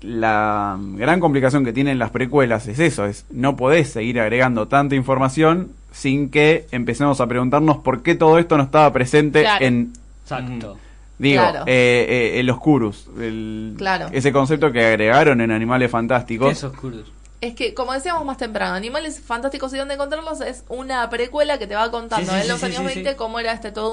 la gran complicación que tienen las precuelas es eso, es no podés seguir agregando tanta información sin que empecemos a preguntarnos por qué todo esto no estaba presente Claro. en, Exacto. digo, Claro. eh, eh, el Oscurus, el- Claro. ese concepto que agregaron en Animales ¿Qué Fantásticos. es Oscurus? Es que, como decíamos más temprano, Animales Fantásticos y dónde encontrarlos es una precuela que te va contando Sí, sí, en los sí, años sí, 20 sí. cómo era este todo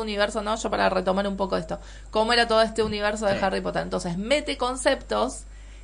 universo, ¿no? Yo para retomar un poco esto, cómo era todo este universo de. Harry Potter. Entonces, mete conceptos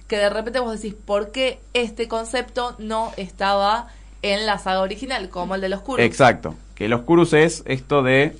que de repente vos decís, ¿por qué este concepto no estaba en la saga original? Como el de los Kurus. Exacto, que el Oscurus es esto de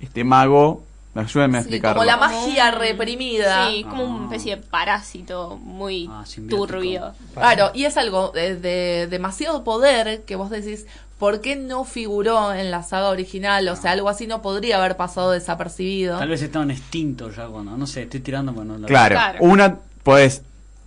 este mago, ayúdenme a Sí, explicarlo. como la Como magia un- reprimida. Sí, como una especie de parásito muy Ah, turbio. Claro, y es algo de, de demasiado poder que vos decís, ¿por qué no figuró en la saga original? O sea, algo así no podría haber pasado desapercibido. Tal vez estaban extintos ya cuando... No sé, estoy tirando... Bueno, la- Claro, Claro. una puedes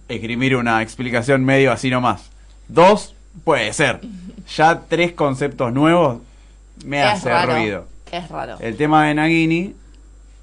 escribir una explicación medio así nomás. Dos, puede ser. Ya tres conceptos nuevos me Es hace raro. ruido. Es raro. El tema de Nagini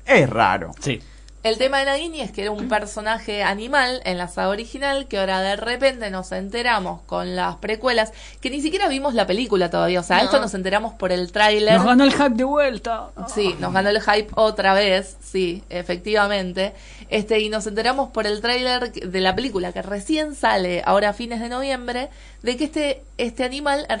es raro. Sí. El tema de Nagini es que era un personaje animal en la saga original que ahora de repente nos enteramos con las precuelas que ni siquiera vimos la película todavía. O sea, No. esto nos enteramos por el tráiler. Nos ganó el hype de vuelta. Sí, nos ganó el hype otra vez, sí, efectivamente. Este, y nos enteramos por el tráiler de la película que recién sale ahora a fines de noviembre, de que este, este animal en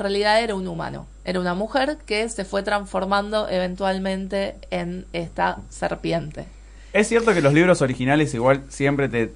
realidad era un humano. Era una mujer que se fue transformando eventualmente en esta serpiente. Es cierto que los libros originales igual siempre te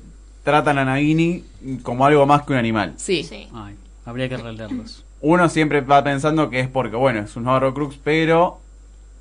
tratan a Nagini como algo más que un animal. Sí. Sí. Ay, habría que releerlos. Uno siempre va pensando que es porque, bueno, es un Horrocrux, pero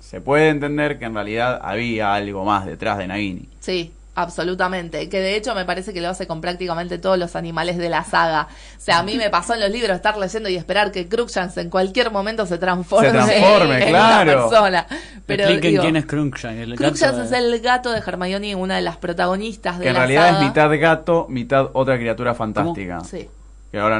se puede entender que en realidad había algo más detrás de Nagini. Sí, absolutamente. Que de hecho me parece que lo hace con prácticamente todos los animales de la saga. O sea, a mí me pasó en los libros estar leyendo y esperar que Crookshanks en cualquier momento se transforme, Se transforme, en claro. una persona. Pero Expliquen digo, quién es Crunkshank. El gato Crookshanks de- es el gato de Hermione, una de las protagonistas de Que en la realidad saga. es mitad gato, mitad otra criatura fantástica. Sí. Que ahora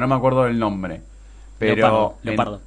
no me acuerdo del nombre. Pero Leopardo, en- leopardo.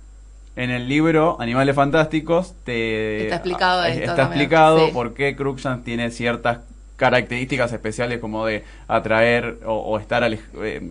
En, el libro Animales Fantásticos te Está explicado ah, esto está también, explicado sí. por qué Crookshanks tiene ciertas características especiales como de atraer o, o estar alej- eh,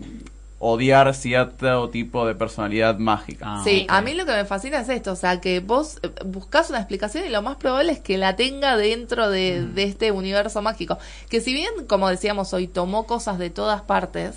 odiar cierto tipo de personalidad mágica. Ah, Sí, ok. a mí lo que me fascina es esto, o sea, que vos eh, buscas una explicación y lo más probable es que la tenga dentro de, Mm. de este universo mágico. Que si bien, como decíamos hoy, tomó cosas de todas partes,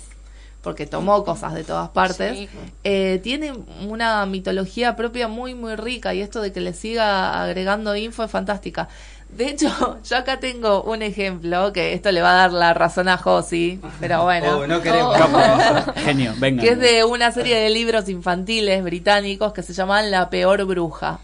porque tomó cosas de todas partes, Sí. eh, tiene una mitología propia muy, muy rica y esto de que le siga agregando info es fantástica. De hecho, yo acá tengo un ejemplo, que esto le va a dar la razón a Josi, pero bueno. Oh, no queremos. Genio, venga. que es de una serie de libros infantiles británicos que se llaman La peor bruja.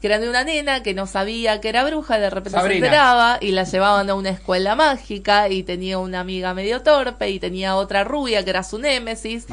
Que eran de una nena que no sabía que era bruja y de repente Sabrina. se enteraba y la llevaban a una escuela mágica y tenía una amiga medio torpe y tenía otra rubia que era su némesis.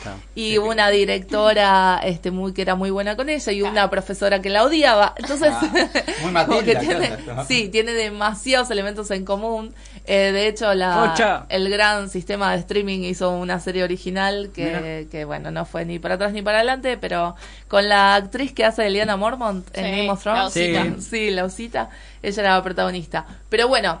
Y una directora este muy que era muy buena con ella y una profesora que la odiaba. Entonces Ah, muy sí tiene demasiados elementos en común Eh, de hecho la el gran sistema de streaming hizo una serie original que, que bueno no fue ni para atrás ni para adelante pero con la actriz que hace de Liana Mormont en Sí, Game of la Thrones osita. sí, sí la osita ella era la protagonista pero bueno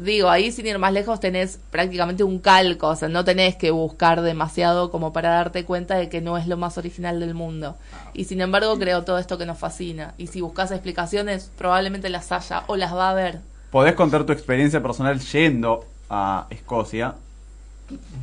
digo, ahí sin ir más lejos tenés prácticamente un calco, o sea, no tenés que buscar demasiado como para darte cuenta de que no es lo más original del mundo. Y sin embargo creo todo esto que nos fascina. Y si buscas explicaciones, probablemente las haya o las va a haber. Podés contar tu experiencia personal yendo a Escocia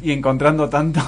y encontrando tantos.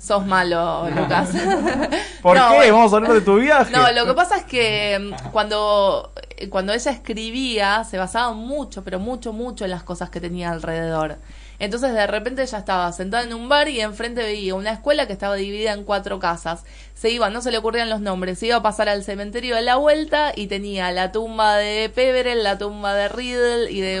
Sos malo, Lucas. ¿Por No, qué? Vamos a hablar de tu viaje. No, lo que pasa es que mm, cuando, eh, cuando ella escribía se basaba mucho, pero mucho, mucho en las cosas que tenía alrededor. Entonces de repente ella estaba sentada en un bar y enfrente veía una escuela que estaba dividida en cuatro casas. Se iba, no se le ocurrían los nombres, se iba a pasar al cementerio de la vuelta y tenía la tumba de Peverell, la tumba de Riddle y de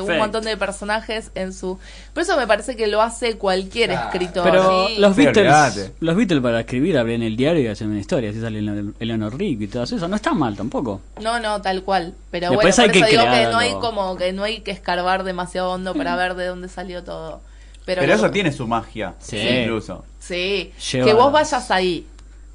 un montón de personajes en su... Por eso me parece que lo hace cualquier Claro. escritor. Pero Sí. los Beatles, los Beatles para escribir abren el diario y hacen una historia, así sale Eleanor- Rigby y todo eso, no está mal tampoco. No, no, tal cual. Pero Después bueno, hay por que eso digo que no hay como que no hay que escarbar demasiado hondo para ver de dónde salió todo. Pero, Pero eso tiene su magia, Sí. incluso. Sí, que vos vayas ahí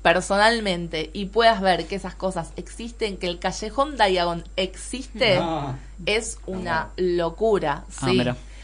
personalmente y puedas ver que esas cosas existen, que el callejón Diagon existe, No. es una locura, Ah, sí.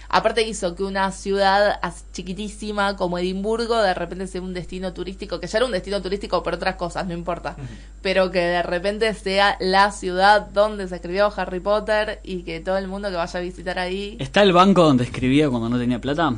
Aparte hizo que una ciudad chiquitísima como Edimburgo de repente sea un destino turístico, que ya era un destino turístico por otras cosas, no importa, pero que de repente sea la ciudad donde se escribió Harry Potter y que todo el mundo que vaya a visitar ahí ¿Está el banco donde escribía cuando no tenía plata?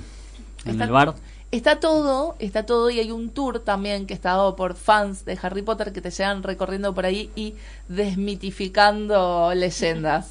En Está- el bar. Está todo, está todo y hay un tour también que está dado por fans de Harry Potter que te llegan recorriendo por ahí y desmitificando leyendas.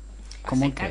¿Cómo que?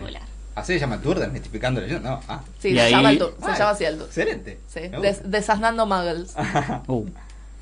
Así se llama el tour, desmitificando leyenda. No, ah. Sí, se ahí- llama el tour, se llama así el tour. Excelente. Sí, des- desasnando muggles. Uh,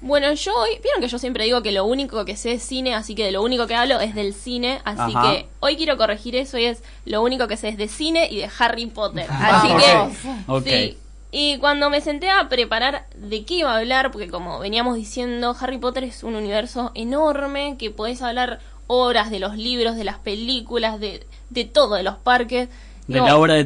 Bueno, yo hoy, vieron que yo siempre digo que lo único que sé es cine, así que de lo único que hablo es del cine, así Ajá. que hoy quiero corregir eso y es lo único que sé es de cine y de Harry Potter. Ah, Así que sí. Y cuando me senté a preparar de qué iba a hablar, porque como veníamos diciendo, Harry Potter es un universo enorme que podés hablar horas de los libros, de las películas, de, de todo, de los parques. De Digo, la obra de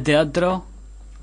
teatro.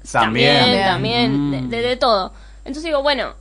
También. también, también, Mm. de, de- de todo. Entonces digo, bueno,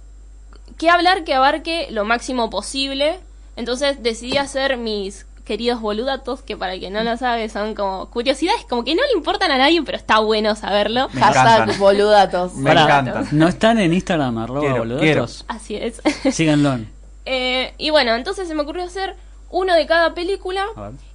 ¿qué hablar que abarque lo máximo posible? Entonces decidí hacer mis queridos boludatos, que para el que no lo sabe son como curiosidades, como que no le importan a nadie, pero está bueno saberlo. Me Hashtag boludatos. Me Pará, encantan. ¿No están en Instagram, arroba Quiero, boludatos? Así es. Síganlo. Eh, y bueno, entonces se me ocurrió hacer uno de cada película.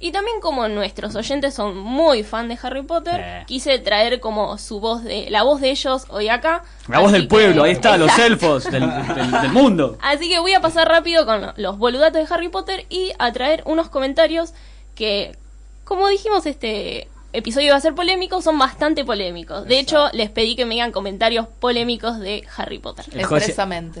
Y también como nuestros oyentes son muy fan de Harry Potter, Eh. quise traer como su voz de la voz de ellos hoy acá. La voz del pueblo, ahí está, los elfos del, del- del mundo. Así que voy a pasar rápido con los boludatos de Harry Potter y a traer unos comentarios que, como dijimos, este episodio va a ser polémico, son bastante polémicos. De hecho, les pedí que me digan comentarios polémicos de Harry Potter. El José- Expresamente.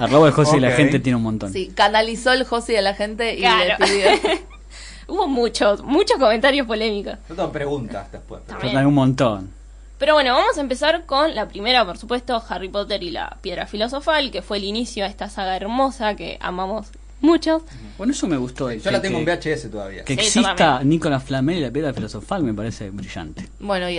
Arroba el José y la gente tiene un montón. Sí, canalizó el Josi a la gente y Claro. le pidió. Hubo muchos, muchos comentarios polémicos. Yo tengo preguntas después. pero- un montón. Pero bueno, vamos a empezar con la primera, por supuesto, Harry Potter y la Piedra Filosofal, que fue el inicio a esta saga hermosa que amamos muchos. Bueno, eso me gustó. Sí, yo la tengo en que, VHS todavía. que Sí, exista. Nicolás Flamel y la piedra filosofal me parece brillante. Bueno, y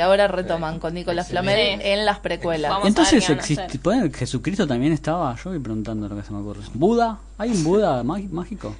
ahora retoman con Nicolás Flamel en las precuelas. Vamos Entonces existe, hacer. ¿puede- Jesucristo también estaba, yo voy preguntando lo que se me ocurre. ¿Buda? ¿Hay un Buda má- mágico?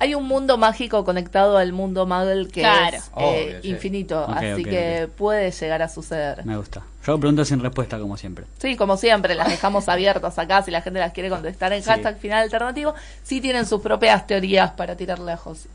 Hay un mundo mágico conectado al mundo Muggle que Claro. es eh, sí. infinito, así que puede llegar a suceder. Me gusta. Yo hago preguntas sin respuesta, como siempre. Sí, como siempre, las dejamos abiertas acá si la gente las quiere contestar en Sí. hashtag final alternativo. Sí tienen sus propias teorías para tirarle a Josi.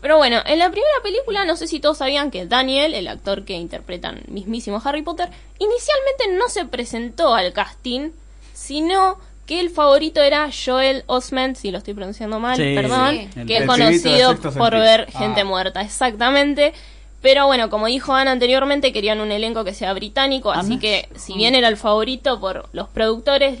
Pero bueno, en la primera película, no sé si todos sabían que Daniel, el actor que interpreta al mismísimo Harry Potter, inicialmente no se presentó al casting, sino que el favorito era Joel Osment, si lo estoy pronunciando mal, Sí, perdón, sí. El- que es el conocido por Sentido. ver gente Ah. muerta, exactamente. Pero bueno, como dijo Ana anteriormente, querían un elenco que sea británico, así Ana. que si bien era el favorito por los productores,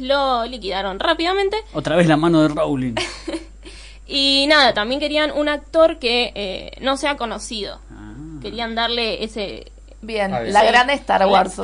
lo liquidaron rápidamente. Otra vez la mano de Rowling. Y nada, también querían un actor que eh, no sea conocido. Ah. Querían darle ese... Bien, la Sí. gran Star Wars. Sí.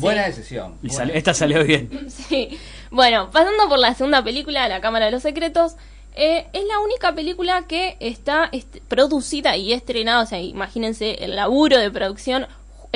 Buena decisión. Y Buena. salió- esta salió bien. Sí. Bueno, pasando por la segunda película, La Cámara de los Secretos, eh, es la única película que está est- producida y estrenada, o sea, imagínense el laburo de producción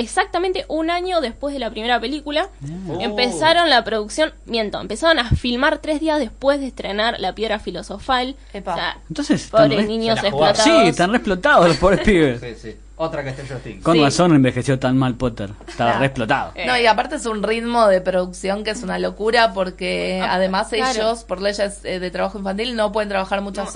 exactamente un año después de la primera película. Oh. Empezaron la producción, miento, empezaron a filmar tres días después de estrenar La Piedra Filosofal. Epa. O sea, Entonces, pobres re- niños explotados. Sí, están re explotados los pobres pibes. Sí, sí. Otra que Stranger Things. Con Sí. razón envejeció tan mal Potter. Estaba Claro. re explotado. Eh. No, y aparte es un ritmo de producción que es una locura porque Ah, además claro. ellos, por leyes eh, de trabajo infantil, no pueden trabajar muchas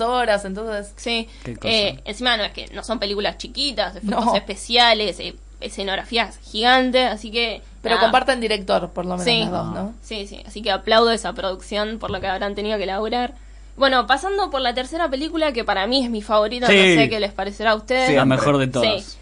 horas, entonces... Sí, Qué cosa. eh, encima no es que no son películas chiquitas, efectos No. especiales, eh, escenografías gigantes, así que... Pero nada. comparten director, por lo menos Sí. las dos, ¿no? Sí, sí, así que aplaudo esa producción por lo que habrán tenido que laburar. Bueno, pasando por la tercera película, que para mí es mi favorita, Sí. no sé qué les parecerá a ustedes. Sí, la mejor de todas. Sí.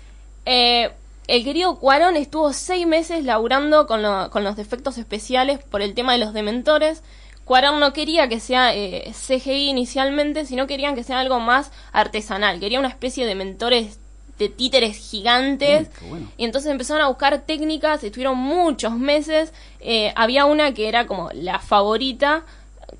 Eh, el querido Cuarón estuvo seis meses laburando con, lo- con los defectos especiales por el tema de los dementores. Cuarón no quería que sea eh, CGI inicialmente, sino querían que sea algo más artesanal. Quería una especie de mentores de títeres gigantes. Bueno. Y entonces empezaron a buscar técnicas, estuvieron muchos meses. Eh, había una que era como la favorita.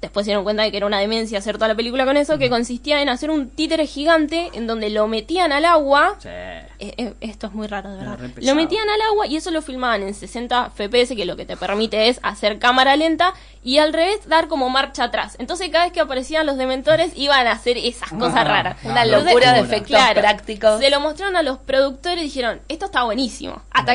Después se dieron cuenta de que era una demencia hacer toda la película con eso, que consistía en hacer un títere gigante en donde lo metían al agua. Sí. Eh, eh, esto es muy raro, de verdad. Lo metían al agua y eso lo filmaban en 60 FPS, que lo que te permite es hacer cámara lenta y al revés dar como marcha atrás. Entonces cada vez que aparecían los dementores iban a hacer esas cosas raras. Una locura de efectos prácticos. Se lo mostraron a los productores y dijeron, esto está buenísimo. Hasta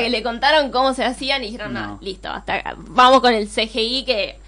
que le contaron cómo se hacían y dijeron, no, No. listo, hasta vamos con el CGI que,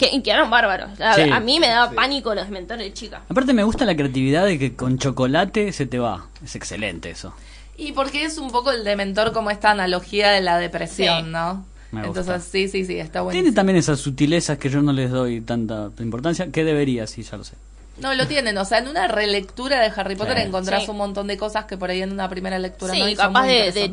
que quedaron bárbaros. A, Sí. a mí me daba Sí. pánico los dementores de chica. Aparte me gusta la creatividad de que con chocolate se te va. Es excelente eso. Y porque es un poco el dementor como esta analogía de la depresión, Sí. ¿no? Me gusta. Entonces, sí, sí, sí, está bueno. Tiene también esas sutilezas que yo no les doy tanta importancia, que debería, sí, ya lo sé. No, lo tienen. O sea, en una relectura de Harry Potter Sí. encontrás Sí. un montón de cosas que por ahí en una primera lectura no Sí, y son capaz muy de,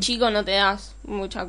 chico no te das mucha,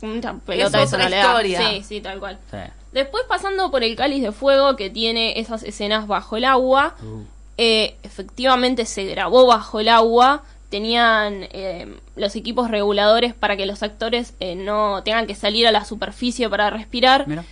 mucha pelota Es de otra historia. Sí, sí, tal cual. Sí. Después pasando por el cáliz de fuego que tiene esas escenas bajo el agua, Uh. eh, efectivamente se grabó bajo el agua, tenían eh, los equipos reguladores para que los actores eh, no tengan que salir a la superficie para respirar. Mira.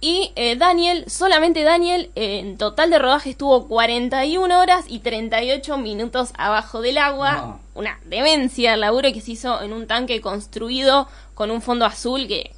Y eh, Daniel, solamente Daniel, eh, en total de rodaje estuvo 41 horas y 38 minutos abajo del agua. No. Una demencia el laburo que se hizo en un tanque construido con un fondo azul que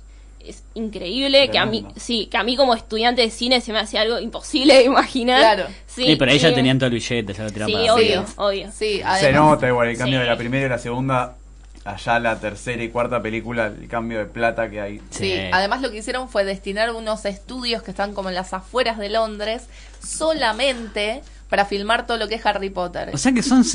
es increíble, que a mí, sí, que a mí como estudiante de cine se me hace algo imposible de imaginar. Claro. Sí, Sí, pero ella eh, tenían todo el billete, se lo tiraron Sí, para obvio, arriba. obvio. Sí, Se nota igual el cambio Sí. de la primera y la segunda. Allá la tercera y cuarta película, el cambio de plata que hay. Sí, Sí. además lo que hicieron fue destinar unos estudios que están como en las afueras de Londres solamente para filmar todo lo que es Harry Potter. O sea que son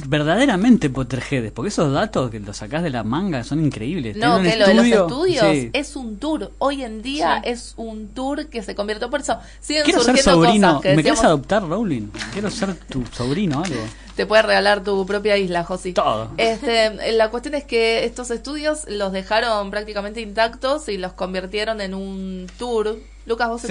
verdaderamente Potterheads, porque esos datos que los sacás de la manga son increíbles. No, que lo de los estudio- estudios Sí. es un tour. Hoy en día Sí. es un tour que se convirtió. Por eso siguen Quiero ser surgiendo sobrino. cosas que ¿Me querés decíamos, adoptar, Rowling? Quiero ser tu sobrino algo. Te puedes regalar tu propia isla, Josi. Todo. Este, la cuestión es que estos estudios los dejaron prácticamente intactos y los convirtieron en un tour. Lucas, vos Sí,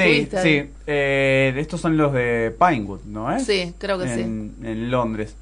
estuviste. sí. Eh, estos son los de Pinewood, ¿no es? Sí, creo que sí. en, En Londres.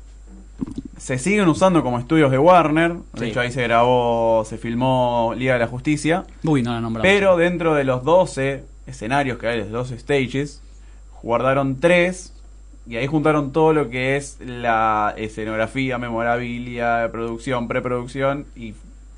Se siguen usando como estudios de Warner. De Sí. hecho, ahí se grabó, se filmó Liga de la Justicia. Uy, no la nombramos. Pero dentro de los 12 escenarios que hay, los 12 stages, guardaron 3 y ahí juntaron todo lo que es la escenografía, memorabilia, producción, preproducción y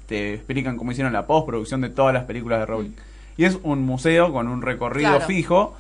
te explican cómo hicieron la postproducción de todas las películas de Rowling. Y es un museo con un recorrido Claro. fijo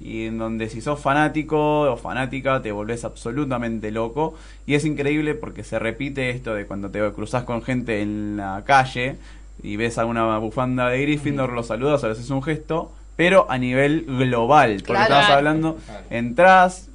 y en donde si sos fanático o fanática te volvés absolutamente loco y es increíble porque se repite esto de cuando te cruzas con gente en la calle y ves a una bufanda de Gryffindor, los saludas, o le haces un gesto, pero a nivel global, porque Claro. estabas hablando, entras,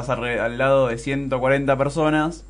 estás al lado de 140 personas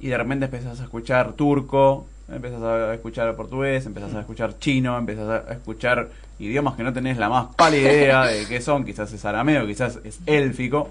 y de repente empezás a escuchar turco, empezás a escuchar portugués, empezás a escuchar chino, empezás a escuchar idiomas que no tenés la más pálida idea de qué son, quizás es arameo, quizás es élfico,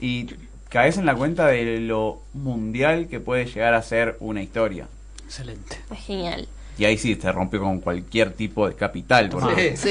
y caes en la cuenta de lo mundial que puede llegar a ser una historia. Excelente. Es genial. Y ahí sí se rompió con cualquier tipo de capital. porque- Sí,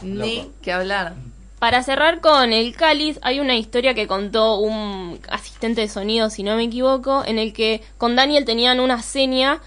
Sí, ni que hablar. Para cerrar con el cáliz, hay una historia que contó un asistente de sonido, si no me equivoco, en el que con Daniel tenían una seña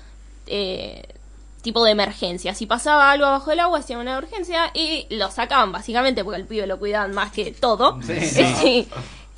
eh, tipo de emergencia. Si pasaba algo abajo del agua, hacían una urgencia y lo sacaban, básicamente, porque al pibe lo cuidaban más que todo. Sí. Sí.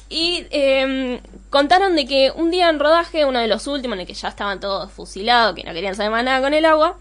Y eh, contaron de que un día en rodaje, uno de los últimos, en el que ya estaban todos fusilados, que no querían saber más nada con el agua,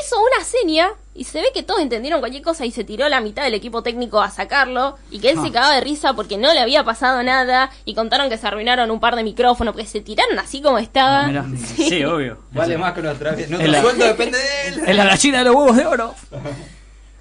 hizo una seña y se ve que todos entendieron cualquier cosa y se tiró la mitad del equipo técnico a sacarlo y que él se Ah. cagaba de risa porque no le había pasado nada y contaron que se arruinaron un par de micrófonos porque se tiraron así como estaba. Ah. Sí, obvio. Vale más que nuestra vida. Nuestro Es la- sueldo depende de él. Es la gallina de los huevos de oro.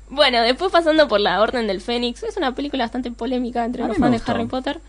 Bueno, después pasando por La Orden del Fénix, es una película bastante polémica entre A los fans de. Harry Potter.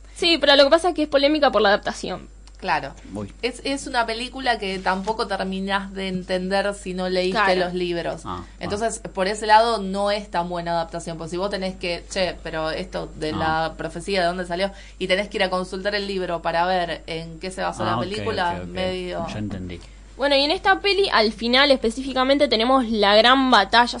Sí, pero lo que pasa es que es polémica por la adaptación. Claro. Es, es una película que tampoco terminás de entender si no leíste Claro. los libros. Ah, Entonces, por ese lado, no es tan buena adaptación. Porque si vos tenés que, che, pero esto de Ah. la profecía, ¿de dónde salió? Y tenés que ir a consultar el libro para ver en qué se basó Ah, la película, ok, ok. medio... Ya entendí. Bueno, y en esta peli, al final específicamente, tenemos la gran batalla, o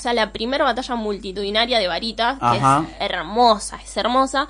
sea, la primera batalla multitudinaria de varitas, que es hermosa, es hermosa.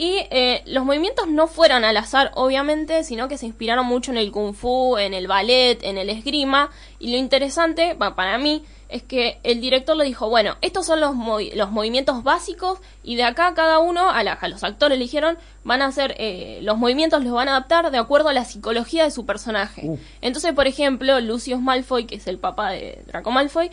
Y eh, los movimientos no fueron al azar, obviamente, sino que se inspiraron mucho en el kung fu, en el ballet, en el esgrima. Y lo interesante, pa- para mí, es que el director le dijo, bueno, estos son los, movi- los movimientos básicos y de acá cada uno, a, la- a los actores eligieron, van a hacer, eh, los movimientos los van a adaptar de acuerdo a la psicología de su personaje. Uh. Entonces, por ejemplo, Lucius Malfoy, que es el papá de Draco Malfoy,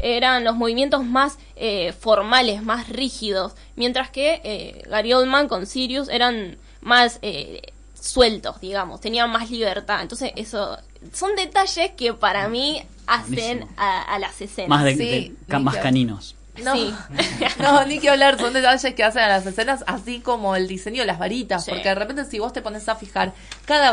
eran los movimientos más eh, formales, más rígidos, mientras que eh, Gary Oldman con Sirius eran más eh, sueltos, digamos, tenían más libertad. Entonces, eso son detalles que para mí hacen Buenísimo. a, a las escenas. Más, de, Sí, de- ca- ni más caninos. No, Sí. no, ni que hablar, son detalles que hacen a las escenas, así como el diseño de las varitas, Sí. porque de repente si vos te pones a fijar, cada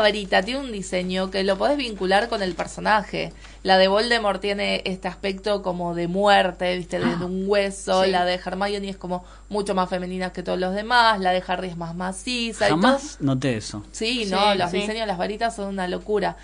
varita tiene un diseño que lo podés vincular con el personaje. La de Voldemort tiene este aspecto como de muerte, viste, de, de un hueso, Sí. la de Hermione es como mucho más femenina que todos los demás, la de Harry es más maciza y todo. Jamás noté eso. Sí, Sí, no, los sí. diseños de las varitas son una locura.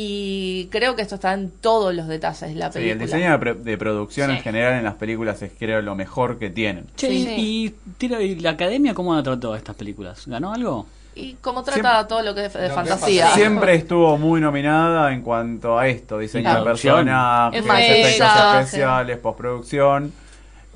Y creo que esto está en todos los detalles de la Sí, el película. diseño de, pre- de producción Sí. en general en las películas es creo lo mejor que tienen. Che, Sí. y, tira- y la academia cómo la trató estas películas? ¿Ganó algo? Y como trata Siempre- todo lo que es de es fantasía. Siempre estuvo muy nominada en cuanto a esto, diseño de Producción. personajes, Efectos. especiales, postproducción,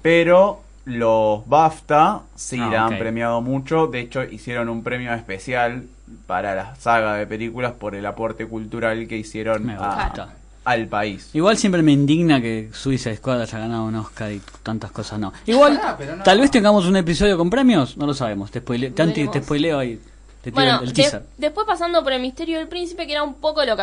pero los BAFTA sí Ah, la han premiado mucho, de hecho hicieron un premio especial para la saga de películas por el aporte cultural que hicieron Me a, gusta. al país. Igual siempre me indigna que Suiza Squad haya ganado un Oscar y tantas cosas no. Igual, Ah, no. tal vez tengamos un episodio con premios, no lo sabemos. Te spoile- te, anti- te spoileo ahí. Te tiro Bueno, el, el de- teaser. después pasando por el misterio del príncipe, que era un poco lo que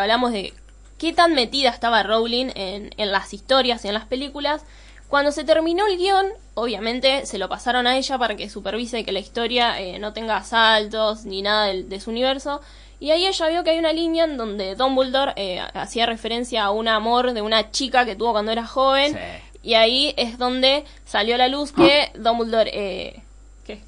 hablamos de qué tan metida estaba Rowling en, en las historias y en las películas. Cuando se terminó el guion, obviamente se lo pasaron a ella para que supervise que la historia eh, no tenga saltos ni nada del- de, su universo. Y ahí ella vio que hay una línea en donde Dumbledore eh, hacía referencia a un amor de una chica que tuvo cuando era joven. Sí. Y ahí es donde salió a la luz que Dumbledore... Eh, ¿Qué?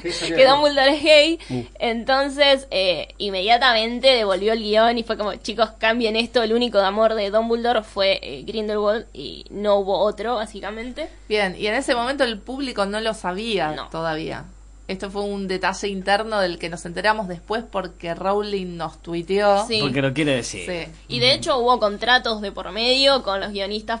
¿Qué salió que Dumbledore es gay. Uh. Entonces, eh, inmediatamente devolvió el guion y fue como, chicos, cambien esto. El único amor de Dumbledore fue eh, Grindelwald y no hubo otro, básicamente. Bien, y en ese momento el público no lo sabía No. todavía. Esto fue un detalle interno del que nos enteramos después porque Rowling nos tuiteó. Sí. Porque lo quiere decir. Sí. Y de hecho hubo contratos de por medio con los guionistas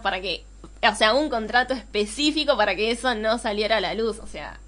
para que, o sea, un contrato específico para que eso no saliera a la luz. O sea,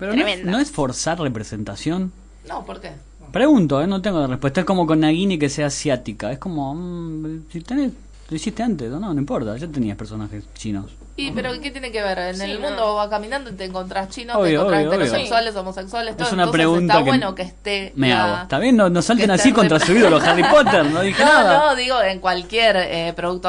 Pero no es, no es forzar representación. No, ¿por qué? Pregunto, ¿eh? no tengo la respuesta. Es como con Nagini que sea asiática. Es como, mm, si tenés, lo hiciste antes, no, no importa. Ya tenías personajes chinos. Y, pero ¿qué tiene que ver? En Sí, el no. mundo va caminando y te encontrás chinos, te encontrás obvio, obvio. heterosexuales, homosexuales, todo. Es una Entonces pregunta está que bueno que esté Me la- hago. Está bien, no, no salten así contra su ídolo Harry Potter. No dije No, nada. no, digo en cualquier eh, producto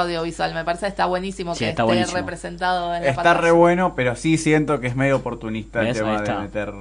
audiovisual. Me parece que está buenísimo Sí, que está esté buenísimo. representado en la Está pantalla. re bueno, pero sí siento que es medio oportunista el tema de meter...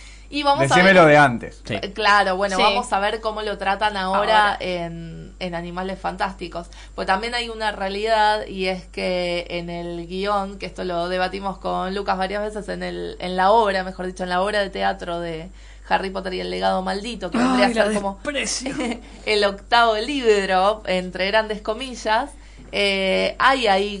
Y vamos a Decímelo ver. de antes. Sí. Claro, bueno, Sí. vamos a ver cómo lo tratan ahora, Ahora. En, en Animales Fantásticos. Pues también hay una realidad y es que en el guion, que esto lo debatimos con Lucas varias veces, en, el, en la obra, mejor dicho, en la obra de teatro de Harry Potter y el legado maldito, que vendría a ser como el octavo libro, entre grandes comillas, eh, hay ahí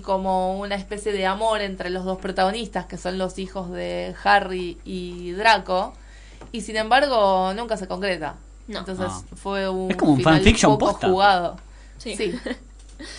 como una especie de amor entre los dos protagonistas, que son los hijos de Harry y Draco, y sin embargo nunca se concreta. No. Entonces Ah. fue un, Es como un final fanfiction poco posta. jugado. Sí. Sí.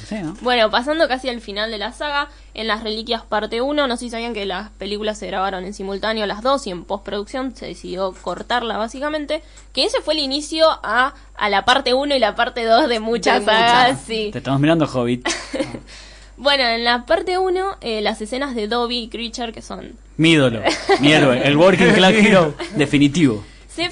Sí, ¿no? Bueno, pasando casi al final de la saga, en Las Reliquias parte 1, no sé si sabían que las películas se grabaron en simultáneo las dos y en postproducción se decidió cortarla básicamente, que ese fue el inicio a, a la parte 1 y la parte 2 de muchas De muchas. sagas, sí. Te estamos mirando, Hobbit. Bueno, en la parte 1, eh, las escenas de Dobby y Creature, que son... Mi ídolo, mi héroe, el Working Class Hero definitivo. Se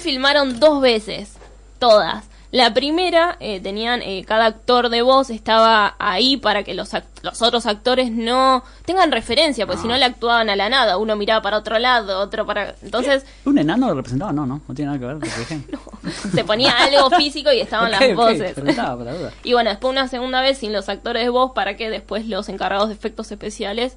filmaron dos veces, todas. La primera, eh, tenían, eh, cada actor de voz estaba ahí para que los, los otros actores no tengan referencia, porque si no le actuaban a la nada, uno miraba para otro lado, otro para... Entonces ¿Un enano lo representaba? No, no, no tiene nada que ver. se ponía algo físico y estaban las voces. preguntaba por la duda. Y bueno, después una segunda vez sin los actores de voz para que después los encargados de efectos especiales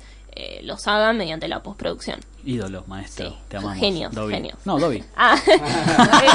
eh, los hagan mediante la postproducción. Ídolo, maestro. Sí, Te amamos. genios, Dobby. genios. No, Dobby. Ah,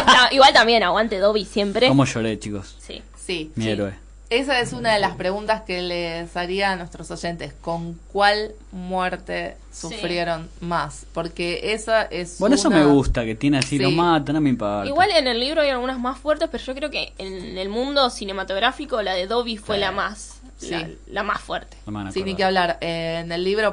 no, igual también aguante Dobby siempre. ¿Cómo lloré, chicos? Sí. Sí. Mi sí. héroe. Esa es una de las preguntas que les haría a nuestros oyentes. ¿Con cuál muerte sufrieron más? Porque esa es Bueno, eso me gusta, que tiene así, Sí. lo mata, no me importa. Igual en el libro hay algunas más fuertes, pero yo creo que en el mundo cinematográfico la de Dobby fue Sí. la más Sí. la, la más fuerte. No Sí, ni que hablar. Eh, en el libro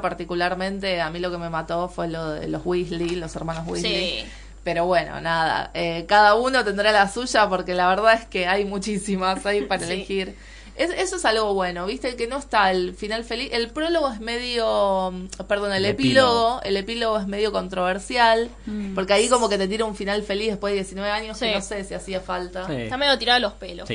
particularmente, a mí lo que me mató fue lo de los Weasley, los hermanos Weasley. Sí. Pero bueno, nada, eh, cada uno tendrá la suya porque la verdad es que hay muchísimas ahí para Sí. elegir. Es- eso es algo bueno, ¿viste? Que no está el final feliz. El prólogo es medio, mm, perdón, el, El epílogo, epílogo. el epílogo es medio controversial, porque ahí como que te tira un final feliz después de 19 años, que no sé si hacía falta. Sí. Está medio tirado a los pelos, Sí.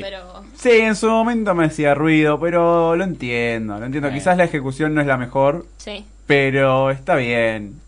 pero Sí, en su momento me hacía ruido, pero lo entiendo, lo entiendo. Quizás la ejecución no es la mejor, sí. pero está bien.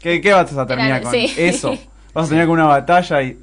¿Qué, qué vas a terminar Era- con sí. eso? Vas a terminar con una batalla y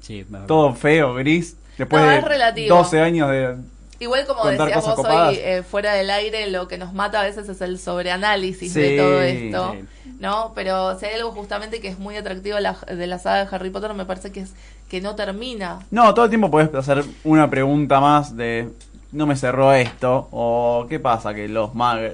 Sí, todo feo, gris, después No, de es relativo. 12 años de... Igual como Contar decías vos copadas. hoy eh, fuera del aire, lo que nos mata a veces es el sobreanálisis Sí, de todo esto. ¿no? Pero si hay algo justamente que es muy atractivo de la, de la saga de Harry Potter, me parece que es que no termina. No, todo el tiempo podés hacer una pregunta más de... No me cerró esto, o ¿qué pasa? Que los magos...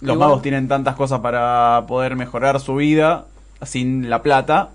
Los magos tienen tantas cosas para poder mejorar su vida sin la plata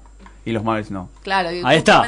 y los magos no. Claro, y Ahí está.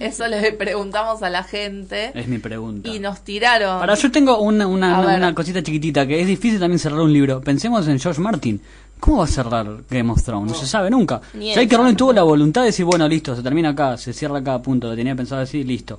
eso le preguntamos a la gente Es mi pregunta. y nos tiraron. Ahora, yo tengo una, una, una- cosita chiquitita que es difícil también cerrar un libro. Pensemos en George Martin. ¿Cómo va a cerrar Game of Thrones? No, se sabe nunca. Él que Rowling tuvo la voluntad de decir, bueno, listo, se termina acá, se cierra acá, punto. Lo tenía pensado así, listo.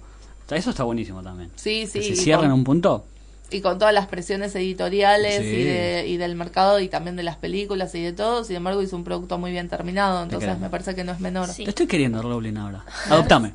O sea, Eso está buenísimo también. Sí, sí. que se cierra en un punto. Y con todas las presiones editoriales Sí. y, de- y del mercado y también de las películas y de todo, sin embargo hizo un producto muy bien terminado, entonces me parece que no es menor. Sí. Te estoy queriendo, Rowling, ahora. Adoptame.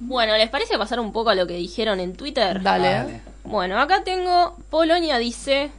Bueno, ¿les parece pasar un poco a lo que dijeron en Twitter? Dale. Dale. Bueno, acá tengo. Polonia dice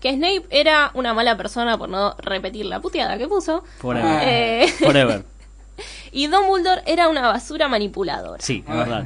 que Snape era una mala persona por no repetir la puteada que puso. Forever. Eh, Forever. y Dumbledore era una basura manipuladora. Sí, es verdad.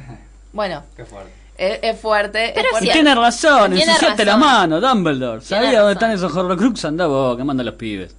Bueno, Qué fuerte. Es, es fuerte. Pero es fuerte. Y tiene razón, Tiene la mano, Dumbledore. ¿Sabía dónde están esos Horrocrux? Anda vos, que manda a los pibes.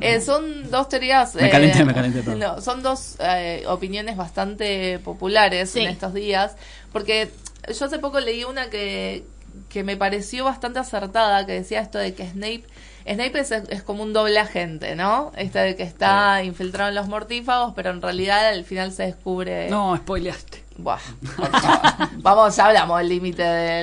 Eh, son dos teorías. Me eh, calenté, me calenté, perdón. no, son dos eh, opiniones bastante populares Sí. en estos días. Porque yo hace poco leí una que, que me pareció bastante acertada, que decía esto de que Snape. Snape es, es como un doble agente, ¿no? Este de que está infiltrado en los mortífagos, pero en realidad al final se descubre. No, spoileaste. Buah, por favor. Vamos, ya hablamos del límite de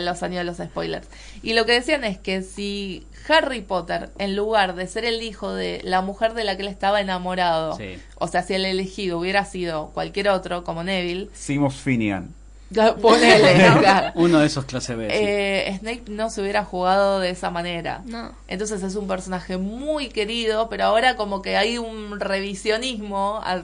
los años de los spoilers. Y lo que decían es que si Harry Potter, en lugar de ser el hijo de la mujer de la que él estaba enamorado, Sí. o sea, si el elegido hubiera sido cualquier otro, como Neville, Simos Finian. ponele. Uno de esos clase B. sí. Eh, Snape no se hubiera jugado de esa manera. No. Entonces es un personaje muy querido, pero ahora como que hay un revisionismo al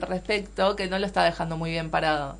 respecto que no lo está dejando muy bien parado.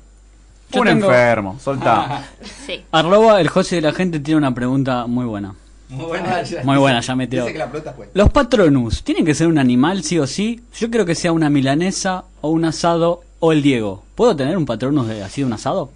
Yo un tengo- enfermo, soltá. Sí. Arroba el José de la gente tiene una pregunta muy buena. Muy buena. ya. Muy buena, ya me tiró. Dice que la fue. Los patronus, ¿tienen que ser un animal sí o sí? Yo creo que sea una milanesa o un asado o el Diego. ¿Puedo tener un patronus de así de un asado?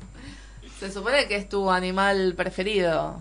Se supone que es tu animal preferido,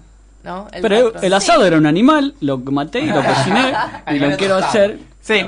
¿no? El Pero patrón. el asado era un animal, lo maté y lo cociné y Animal lo quiero tostado. hacer Sí.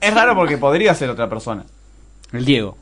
Es raro porque podría ser otra persona. el Diego.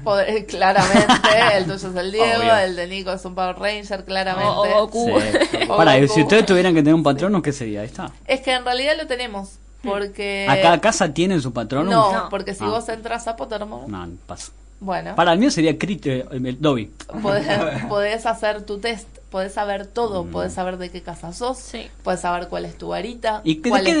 Poder- claramente, el tuyo es el Diego, Obvio. el de Nico es un Power Ranger, claramente. O- o Goku. Sí. O Para, y Goku. si ustedes tuvieran que tener un patronus, ¿qué sería? Ahí está. Es que en realidad lo tenemos, porque... ¿A cada casa tienen su patronus? No, No. porque si Ah. vos entras a Pottermore, No, paso. bueno, Para el mío sería Crit, eh, el Dobby. podés, podés hacer tu test, podés saber todo, Mm. podés saber de qué casa sos, Sí. podés saber cuál es tu varita, ¿Y de cuál qué, es tu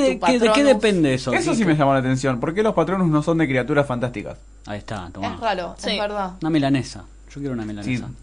de, qué- de qué depende eso? Eso ¿Qué- sí me llamó la atención. ¿Por qué los patronus no son de criaturas fantásticas? Ahí está, tomá. Es raro, Sí. es verdad. Una milanesa. Yo quiero una milanesa. Sí.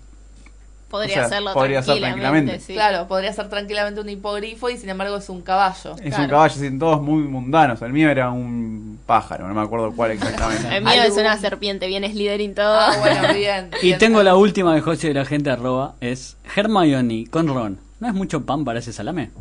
Podría O sea, hacerlo podría ser tranquilamente. tranquilamente. sí. Claro, podría ser tranquilamente un hipogrifo y sin embargo es un caballo. Es Claro. un caballo, sin todos muy mundanos. El mío era un pájaro, no me acuerdo cuál exactamente. El mío Algún- es una serpiente, bien Slytherin todo. Ah, bueno, bien. Y bien. tengo la última de José de la gente arroba, es Hermione con Ron. ¿No es mucho pan para ese salame?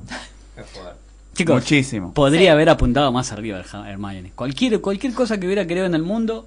Chicos, Muchísimo. podría Sí. haber apuntado más arriba el Hermione. Cualquier, cualquier cosa que hubiera querido en el mundo.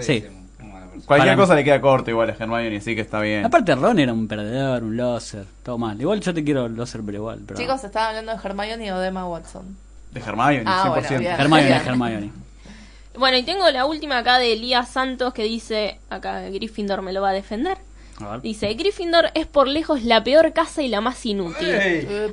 Sí. Cualquier mí. cosa le queda corto igual a Hermione, así que está bien. Aparte Ron era un perdedor, un loser, todo mal. Igual yo te quiero loser, pero igual. Pero... Chicos, ¿estaban hablando de Hermione o de Emma Watson? De Hermione, Ah, 100%. bueno, bien. Hermione, Bien. Hermione. Bueno, y tengo la última acá de Elías Santos que dice, acá Gryffindor me lo va a defender. Dice, Gryffindor es por lejos la peor casa y la más inútil.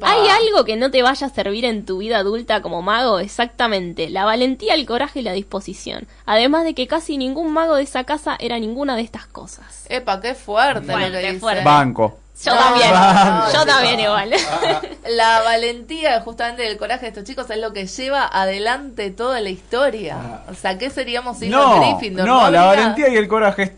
¿Hay algo que no te vaya a servir en tu vida adulta como mago? Exactamente, la valentía, el coraje y la disposición. Además de que casi ningún mago de esa casa era ninguna de estas cosas. Epa, qué fuerte Bueno, lo que qué dice. fuerte. Banco. Yo No, también, no, yo no, también igual. La valentía justamente del coraje de estos chicos es lo que lleva adelante toda la historia. O sea, ¿qué seríamos sin No, Gryffindor? no, la valentía y el coraje es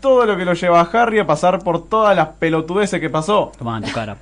todo lo que lo lleva a Harry a pasar por todas las pelotudeces que pasó. Tu cara.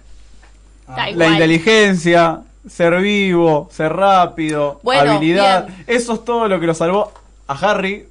Tal La inteligencia, ser vivo, ser rápido, Bueno, habilidad. bien. Eso es todo lo que lo salvó a Harry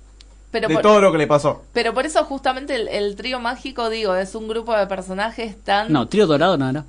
Pero de por, todo lo que le pasó. pero por eso justamente el, el trío mágico, digo, es un grupo de personajes tan... No, trío dorado no era.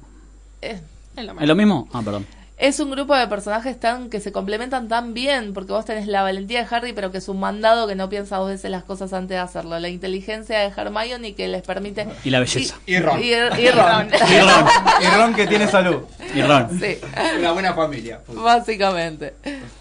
Es, Es lo ¿Es lo mismo? Ah, perdón. Es un grupo de personajes tan que se complementan tan bien, porque vos tenés la valentía de Harry, pero que es un mandado que no piensa dos veces las cosas antes de hacerlo. La inteligencia de Hermione que les permite... Y la belleza. Y, Y Ron. y- y Ron. Y Ron, y Ron que tiene salud. Y Ron. Sí. Una buena familia. Básicamente.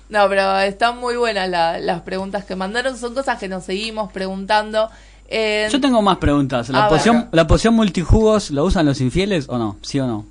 No, pero están muy buenas la- las preguntas que mandaron. Son cosas que nos seguimos preguntando. Eh, Yo tengo más preguntas. ¿La ver. poción, ¿La poción multijugos la usan los infieles o no? ¿Sí o no?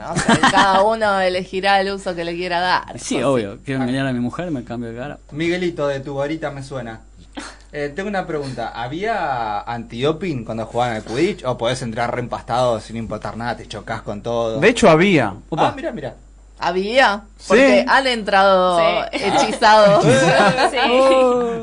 No, cada uno elegirá el uso que le quiera dar. Sí, Pues obvio. Quiero engañar a mi mujer, me cambio de cara. Miguelito de tu varita me suena. Eh, tengo una pregunta. ¿Había antidoping cuando jugaban al Quidditch? ¿O podés entrar reempastado sin importar nada? Te chocas con todo. De hecho, había. Opa. Ah, mira, mira. Había, porque Sí. han entrado Sí. hechizados. Sí.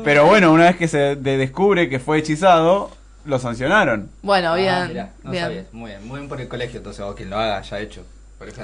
Pero bueno, una vez que se de- descubre que fue hechizado, lo sancionaron. bueno, bien, Ah, mirá, no bien. sabía. Muy bien, muy bien por el colegio, entonces, o quien lo haga, ya hecho.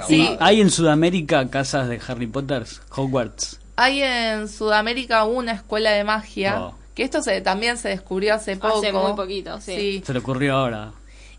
Sí. ¿Hay en Sudamérica casas de Harry Potter? Hogwarts. Hay en Sudamérica una escuela de magia. Oh. Que esto se, también se descubrió hace poco. Hace muy poquito, sí. Se le ocurrió ahora.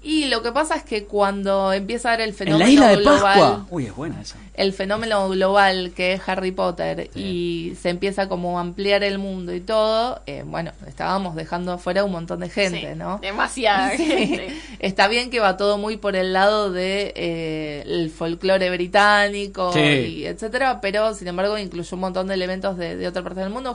Y lo que pasa es que cuando empieza a ver el En fenómeno la isla de global, Pascua. Uy, es buena esa. el fenómeno global que es Harry Potter Sí. y se empieza como a ampliar el mundo y todo, eh, bueno, estábamos dejando afuera un montón de gente, Sí, ¿no? Demasiada Sí. gente. Está bien que va todo muy por el lado de eh, el folclore británico Sí. y etcétera, pero sin embargo incluyó un montón de elementos de, de otra parte del mundo,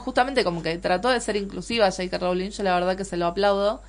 justamente como que trató de ser inclusiva J.K. Rowling, yo la verdad que se lo aplaudo.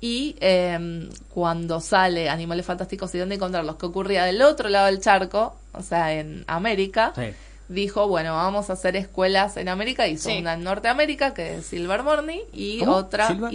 Y eh, cuando sale Animales Fantásticos y dónde encontrarlos, que ocurría del otro lado del charco, o sea, en América, Sí. dijo, bueno, vamos a hacer escuelas en América, hizo Sí. una en Norteamérica, que es Silvermorny, y ¿Cómo? otra, ¿Silver?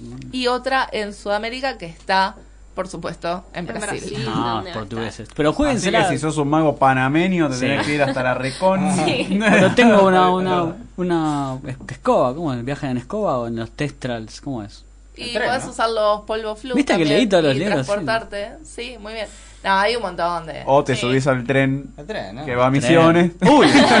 Y otra en Sudamérica que está, por supuesto, en En Brasil. Brasil. Ah, ¿Dónde va a portugueses. Pero Así que si sos un mago panameño te Sí. tenés que ir hasta la recon. Pero tengo una, una, una es- escoba. ¿Cómo es? ¿Viajan en escoba o en los testrals? ¿Cómo es? Y tren, podés ¿no? usar los polvos flu ¿Viste que leí todos los y libros? transportarte. Sí. muy bien. No, hay un montón de... O te Sí. subís al tren El tren, ¿no? que va a Misiones. Uy, está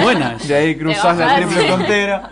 buena. De ahí cruzás la triple frontera.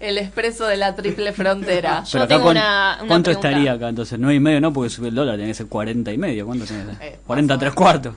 El expreso de la triple frontera. Yo Pero acá, tengo ¿cuán- una- una ¿cuánto pregunta. estaría acá entonces? 9 y medio no, porque subió el dólar, tiene que ser 40 y medio. ¿Cuánto tiene que Eh, ser? 40 tres cuartos.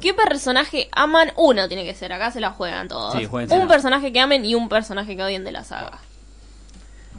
¿Qué personaje aman? Uno tiene que ser, acá se la juegan todos. Sí, un personaje que amen y un personaje que odien de la saga.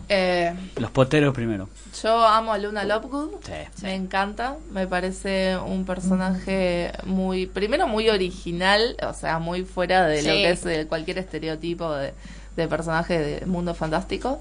Eh, Los poteros primero. yo amo a Luna Lovegood. Sí. Me encanta, me parece un personaje muy, primero muy original, o sea, muy fuera de lo que es de cualquier estereotipo de, de personaje de mundo fantástico.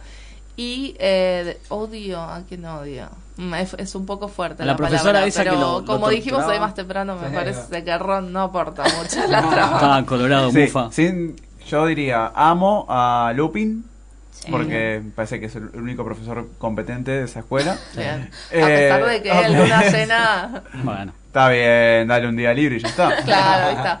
Y eh, odio, ¿a quién odio? Mm, Es, es un poco fuerte A la la, profesora palabra, esa que pero lo como dijimos hoy torturaba. más temprano, me Sí. parece que Ron no aporta mucho a la trama. Estaba colorado, Sí, mufa. sin- yo diría, amo a Lupin. Sí. Porque me parece que es el único profesor competente de esa escuela. Bien. Eh, a pesar de que ok. en luna llena, Bueno. Está bien, dale un día libre y ya está. claro, ahí está.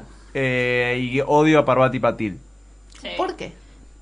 Eh, y odio a Parvati Patil. Sí. ¿Por qué?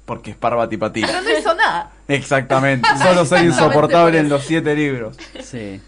Porque es Parvati Patil. Pero no hizo nada. Exactamente. Solo ser insoportable por en los siete libros. Sí.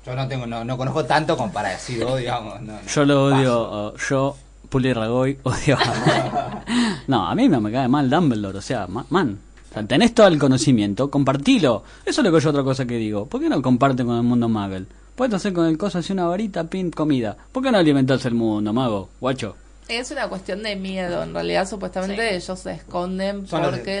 Yo no tengo, no, no conozco tanto como para decir odio, digamos. No, no. Yo lo odio. uh, yo, Puli Ragoy, odio. a- no, a mí me, me cae mal Dumbledore. O sea, ma- man. o sea, tenés todo el conocimiento, compartilo. Eso es lo que yo otra cosa que digo. ¿Por qué no comparten con el mundo Muggle? Puedes hacer con el coso así una varita, pin, comida. ¿Por qué no alimentás el mundo, mago? Guacho. Es una cuestión de miedo. En realidad, supuestamente Sí. ellos se esconden Son porque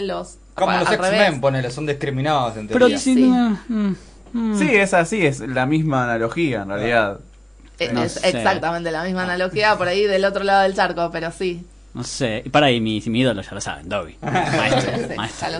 los. Como los. X-Men, ponele, son discriminados en Pero teoría. sí, Sí. mm, mm. Sí, es así, es la misma analogía en realidad. Eh, No es exactamente la misma analogía por ahí del otro lado del charco, pero sí. No sé. Y para ahí, mi, mi ídolo ya lo saben, Dobby. Maestro,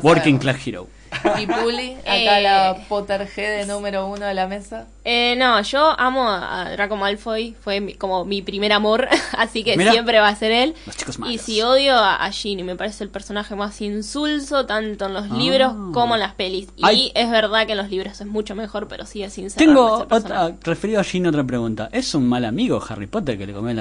Working sabemos. Class Hero. Y Puli, acá Eh. la Potterhead de número uno de la mesa. Eh, no, yo amo a Draco Malfoy, fue mi- como mi primer amor, así que Mira. siempre va a ser él. Los chicos Y malos. si odio a, a Ginny, me parece el personaje más insulso, tanto en los Ah. libros como en las pelis. Y Ay. es verdad que en los libros es mucho mejor, pero sigue sin ser Tengo otra, referido a Ginny, otra pregunta. ¿Es un mal amigo Harry Potter que le comió a la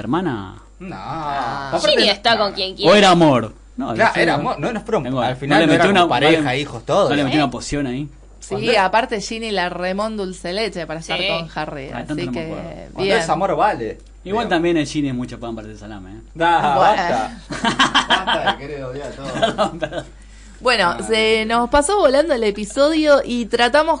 hermana? No. Ginny está no. con quien quiere. ¿O era amor? No, Claro, era amor, no, no al final le metió una- pareja, no le- hijos, todo. No le ¿eh? metió una poción ahí. Sí, aparte Ginny la remón dulce leche para estar Sí. con Harry. Tanto así no que. Cuando bien. es amor vale. Igual también el Ginny es mucho pan para el salame. ¿eh? Da, Bueno. basta. Basta de querer odiar todo. Bueno, Ah, se nos pasó volando el episodio y tratamos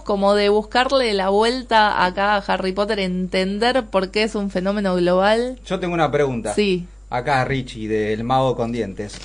como de buscarle la vuelta acá a Harry Potter, entender por qué es un fenómeno global. Yo tengo una pregunta. Sí. Acá Richie, del mago con dientes.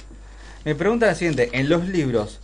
Me pregunta la siguiente, en los libros,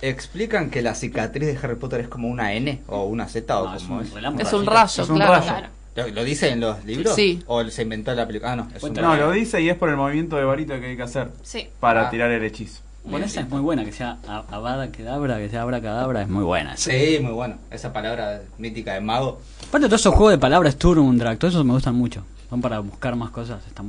¿explican que la cicatriz de Harry Potter es como una N o una Z o No, es como un es? un rayo, Es un claro. rayo. Claro. ¿Lo, lo dice en los libros? Sí. ¿O se inventó la película? Ah, no, es un No, rayo. lo dice y es por el movimiento de varita que hay que hacer Sí. para Ah. tirar el hechizo. Bueno, esa es muy buena, que sea a- Avada Kedavra, que sea Abra Cadabra, es muy buena. esa. Sí, muy bueno. Esa palabra mítica de mago. Aparte, todos esos juegos de palabras, Turm, Drag, todos esos me gustan mucho. Son para buscar más cosas, están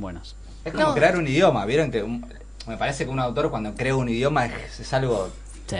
buenos. Es como No. crear un idioma, ¿vieron? que un- Me parece que un autor cuando crea un idioma es, es algo Sí.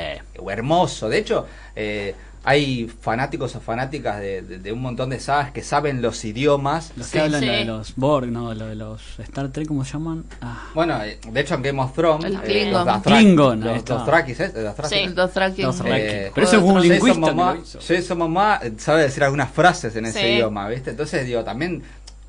hermoso. De hecho, eh, hay fanáticos o fanáticas de, de- de un montón de sagas que saben los idiomas. Los Sí, que hablan sí. lo de los Borg, ¿no? Lo de los Star Trek, ¿cómo se llaman? Ah, Bueno, eh, de hecho en Game of Thrones, eh, Klingon. los Klingon, ahí los. Dothrakis, ¿eh? Dothrakis. Sí. Eh, Pero ese es un lingüista hizo. Jason eh, sabe decir algunas frases en ese Sí. idioma, ¿viste? Entonces, digo, también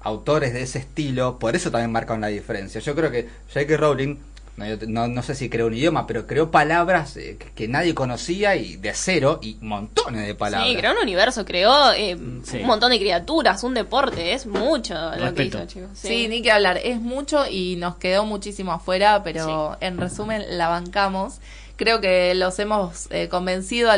autores de ese estilo, por eso también marcan la diferencia. Yo creo que J.K. Rowling, no, yo te- no, no sé si creó un idioma, pero creó palabras eh, que, que nadie conocía y de cero y montones de palabras. Sí, creó un universo, creó eh, Sí. un montón de criaturas, un deporte, es mucho lo que Respeto. hizo, chicos. Sí. ni que hablar. Es mucho y nos quedó muchísimo afuera, pero en resumen la bancamos. Creo que los hemos eh, convencido a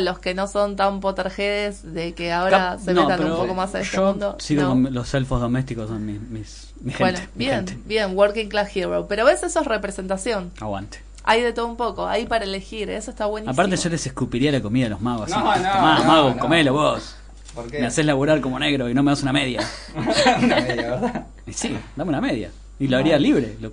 los que no son tan Potterheads de que ahora se No, metan un poco más a este yo mundo. sigo No. con los elfos domésticos, son mis, mis, mi Bueno, gente. mi bien, gente. bien, Working Class Hero. Pero ves, eso es representación. Aguante. Hay de todo un poco, hay para elegir, eso está buenísimo. Aparte yo les escupiría la comida a los magos. así. No, no, Tomá, no, mago, no. comelo vos. ¿Por qué? Me haces laburar como negro y no me das una media. Una media, ¿verdad? Y sí, dame una media. Y lo haría libre, lo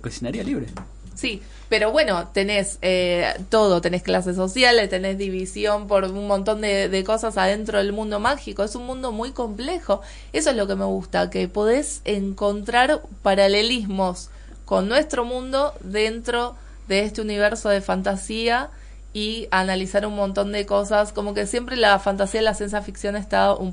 cocinaría libre. Sí, pero bueno, tenés eh, todo, tenés clases sociales, tenés división por un montón de, de cosas adentro del mundo mágico, es un mundo muy complejo, eso es lo que me gusta, que podés encontrar paralelismos con nuestro mundo dentro de este universo de fantasía y analizar un montón de cosas, como que siempre la fantasía y la ciencia ficción está un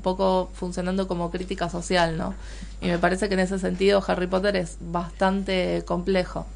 poco funcionando como crítica social, ¿no? Y me parece que en ese sentido Harry Potter es bastante complejo.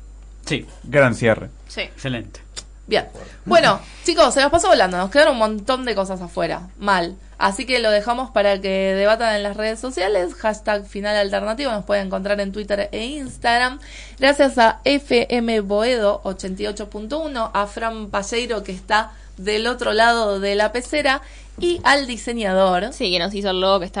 Sí, Gran cierre. Sí. excelente. Bien. Bueno, chicos, se nos pasó volando. Nos quedaron un montón de cosas afuera. Mal. Así que lo dejamos para que debatan en las redes sociales. Hashtag final alternativo. Nos pueden encontrar en Twitter e Instagram. Gracias a FM Boedo 88.1, a Fran Palleiro que está del otro lado de la pecera y al diseñador. Sí, que nos hizo el logo que está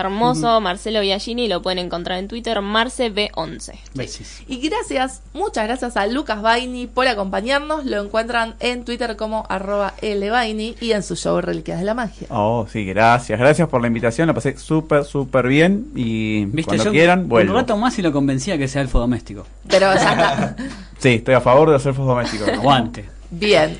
hermoso, Marcelo Biagini, lo pueden encontrar en Twitter, MarceB11. Besis. Y gracias, muchas gracias a Lucas Baini por acompañarnos. Lo encuentran en Twitter como arroba lbaini y en su show Reliquias de la Magia. Oh, sí, gracias. Gracias por la invitación. La pasé súper, súper bien. Y Viste, cuando yo quieran, un vuelvo. rato más y lo convencía que sea elfo doméstico. Pero ya está. Sí, estoy a favor de los elfos domésticos. Aguante. Bien,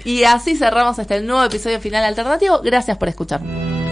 y así cerramos este nuevo episodio final alternativo. Gracias por escucharnos.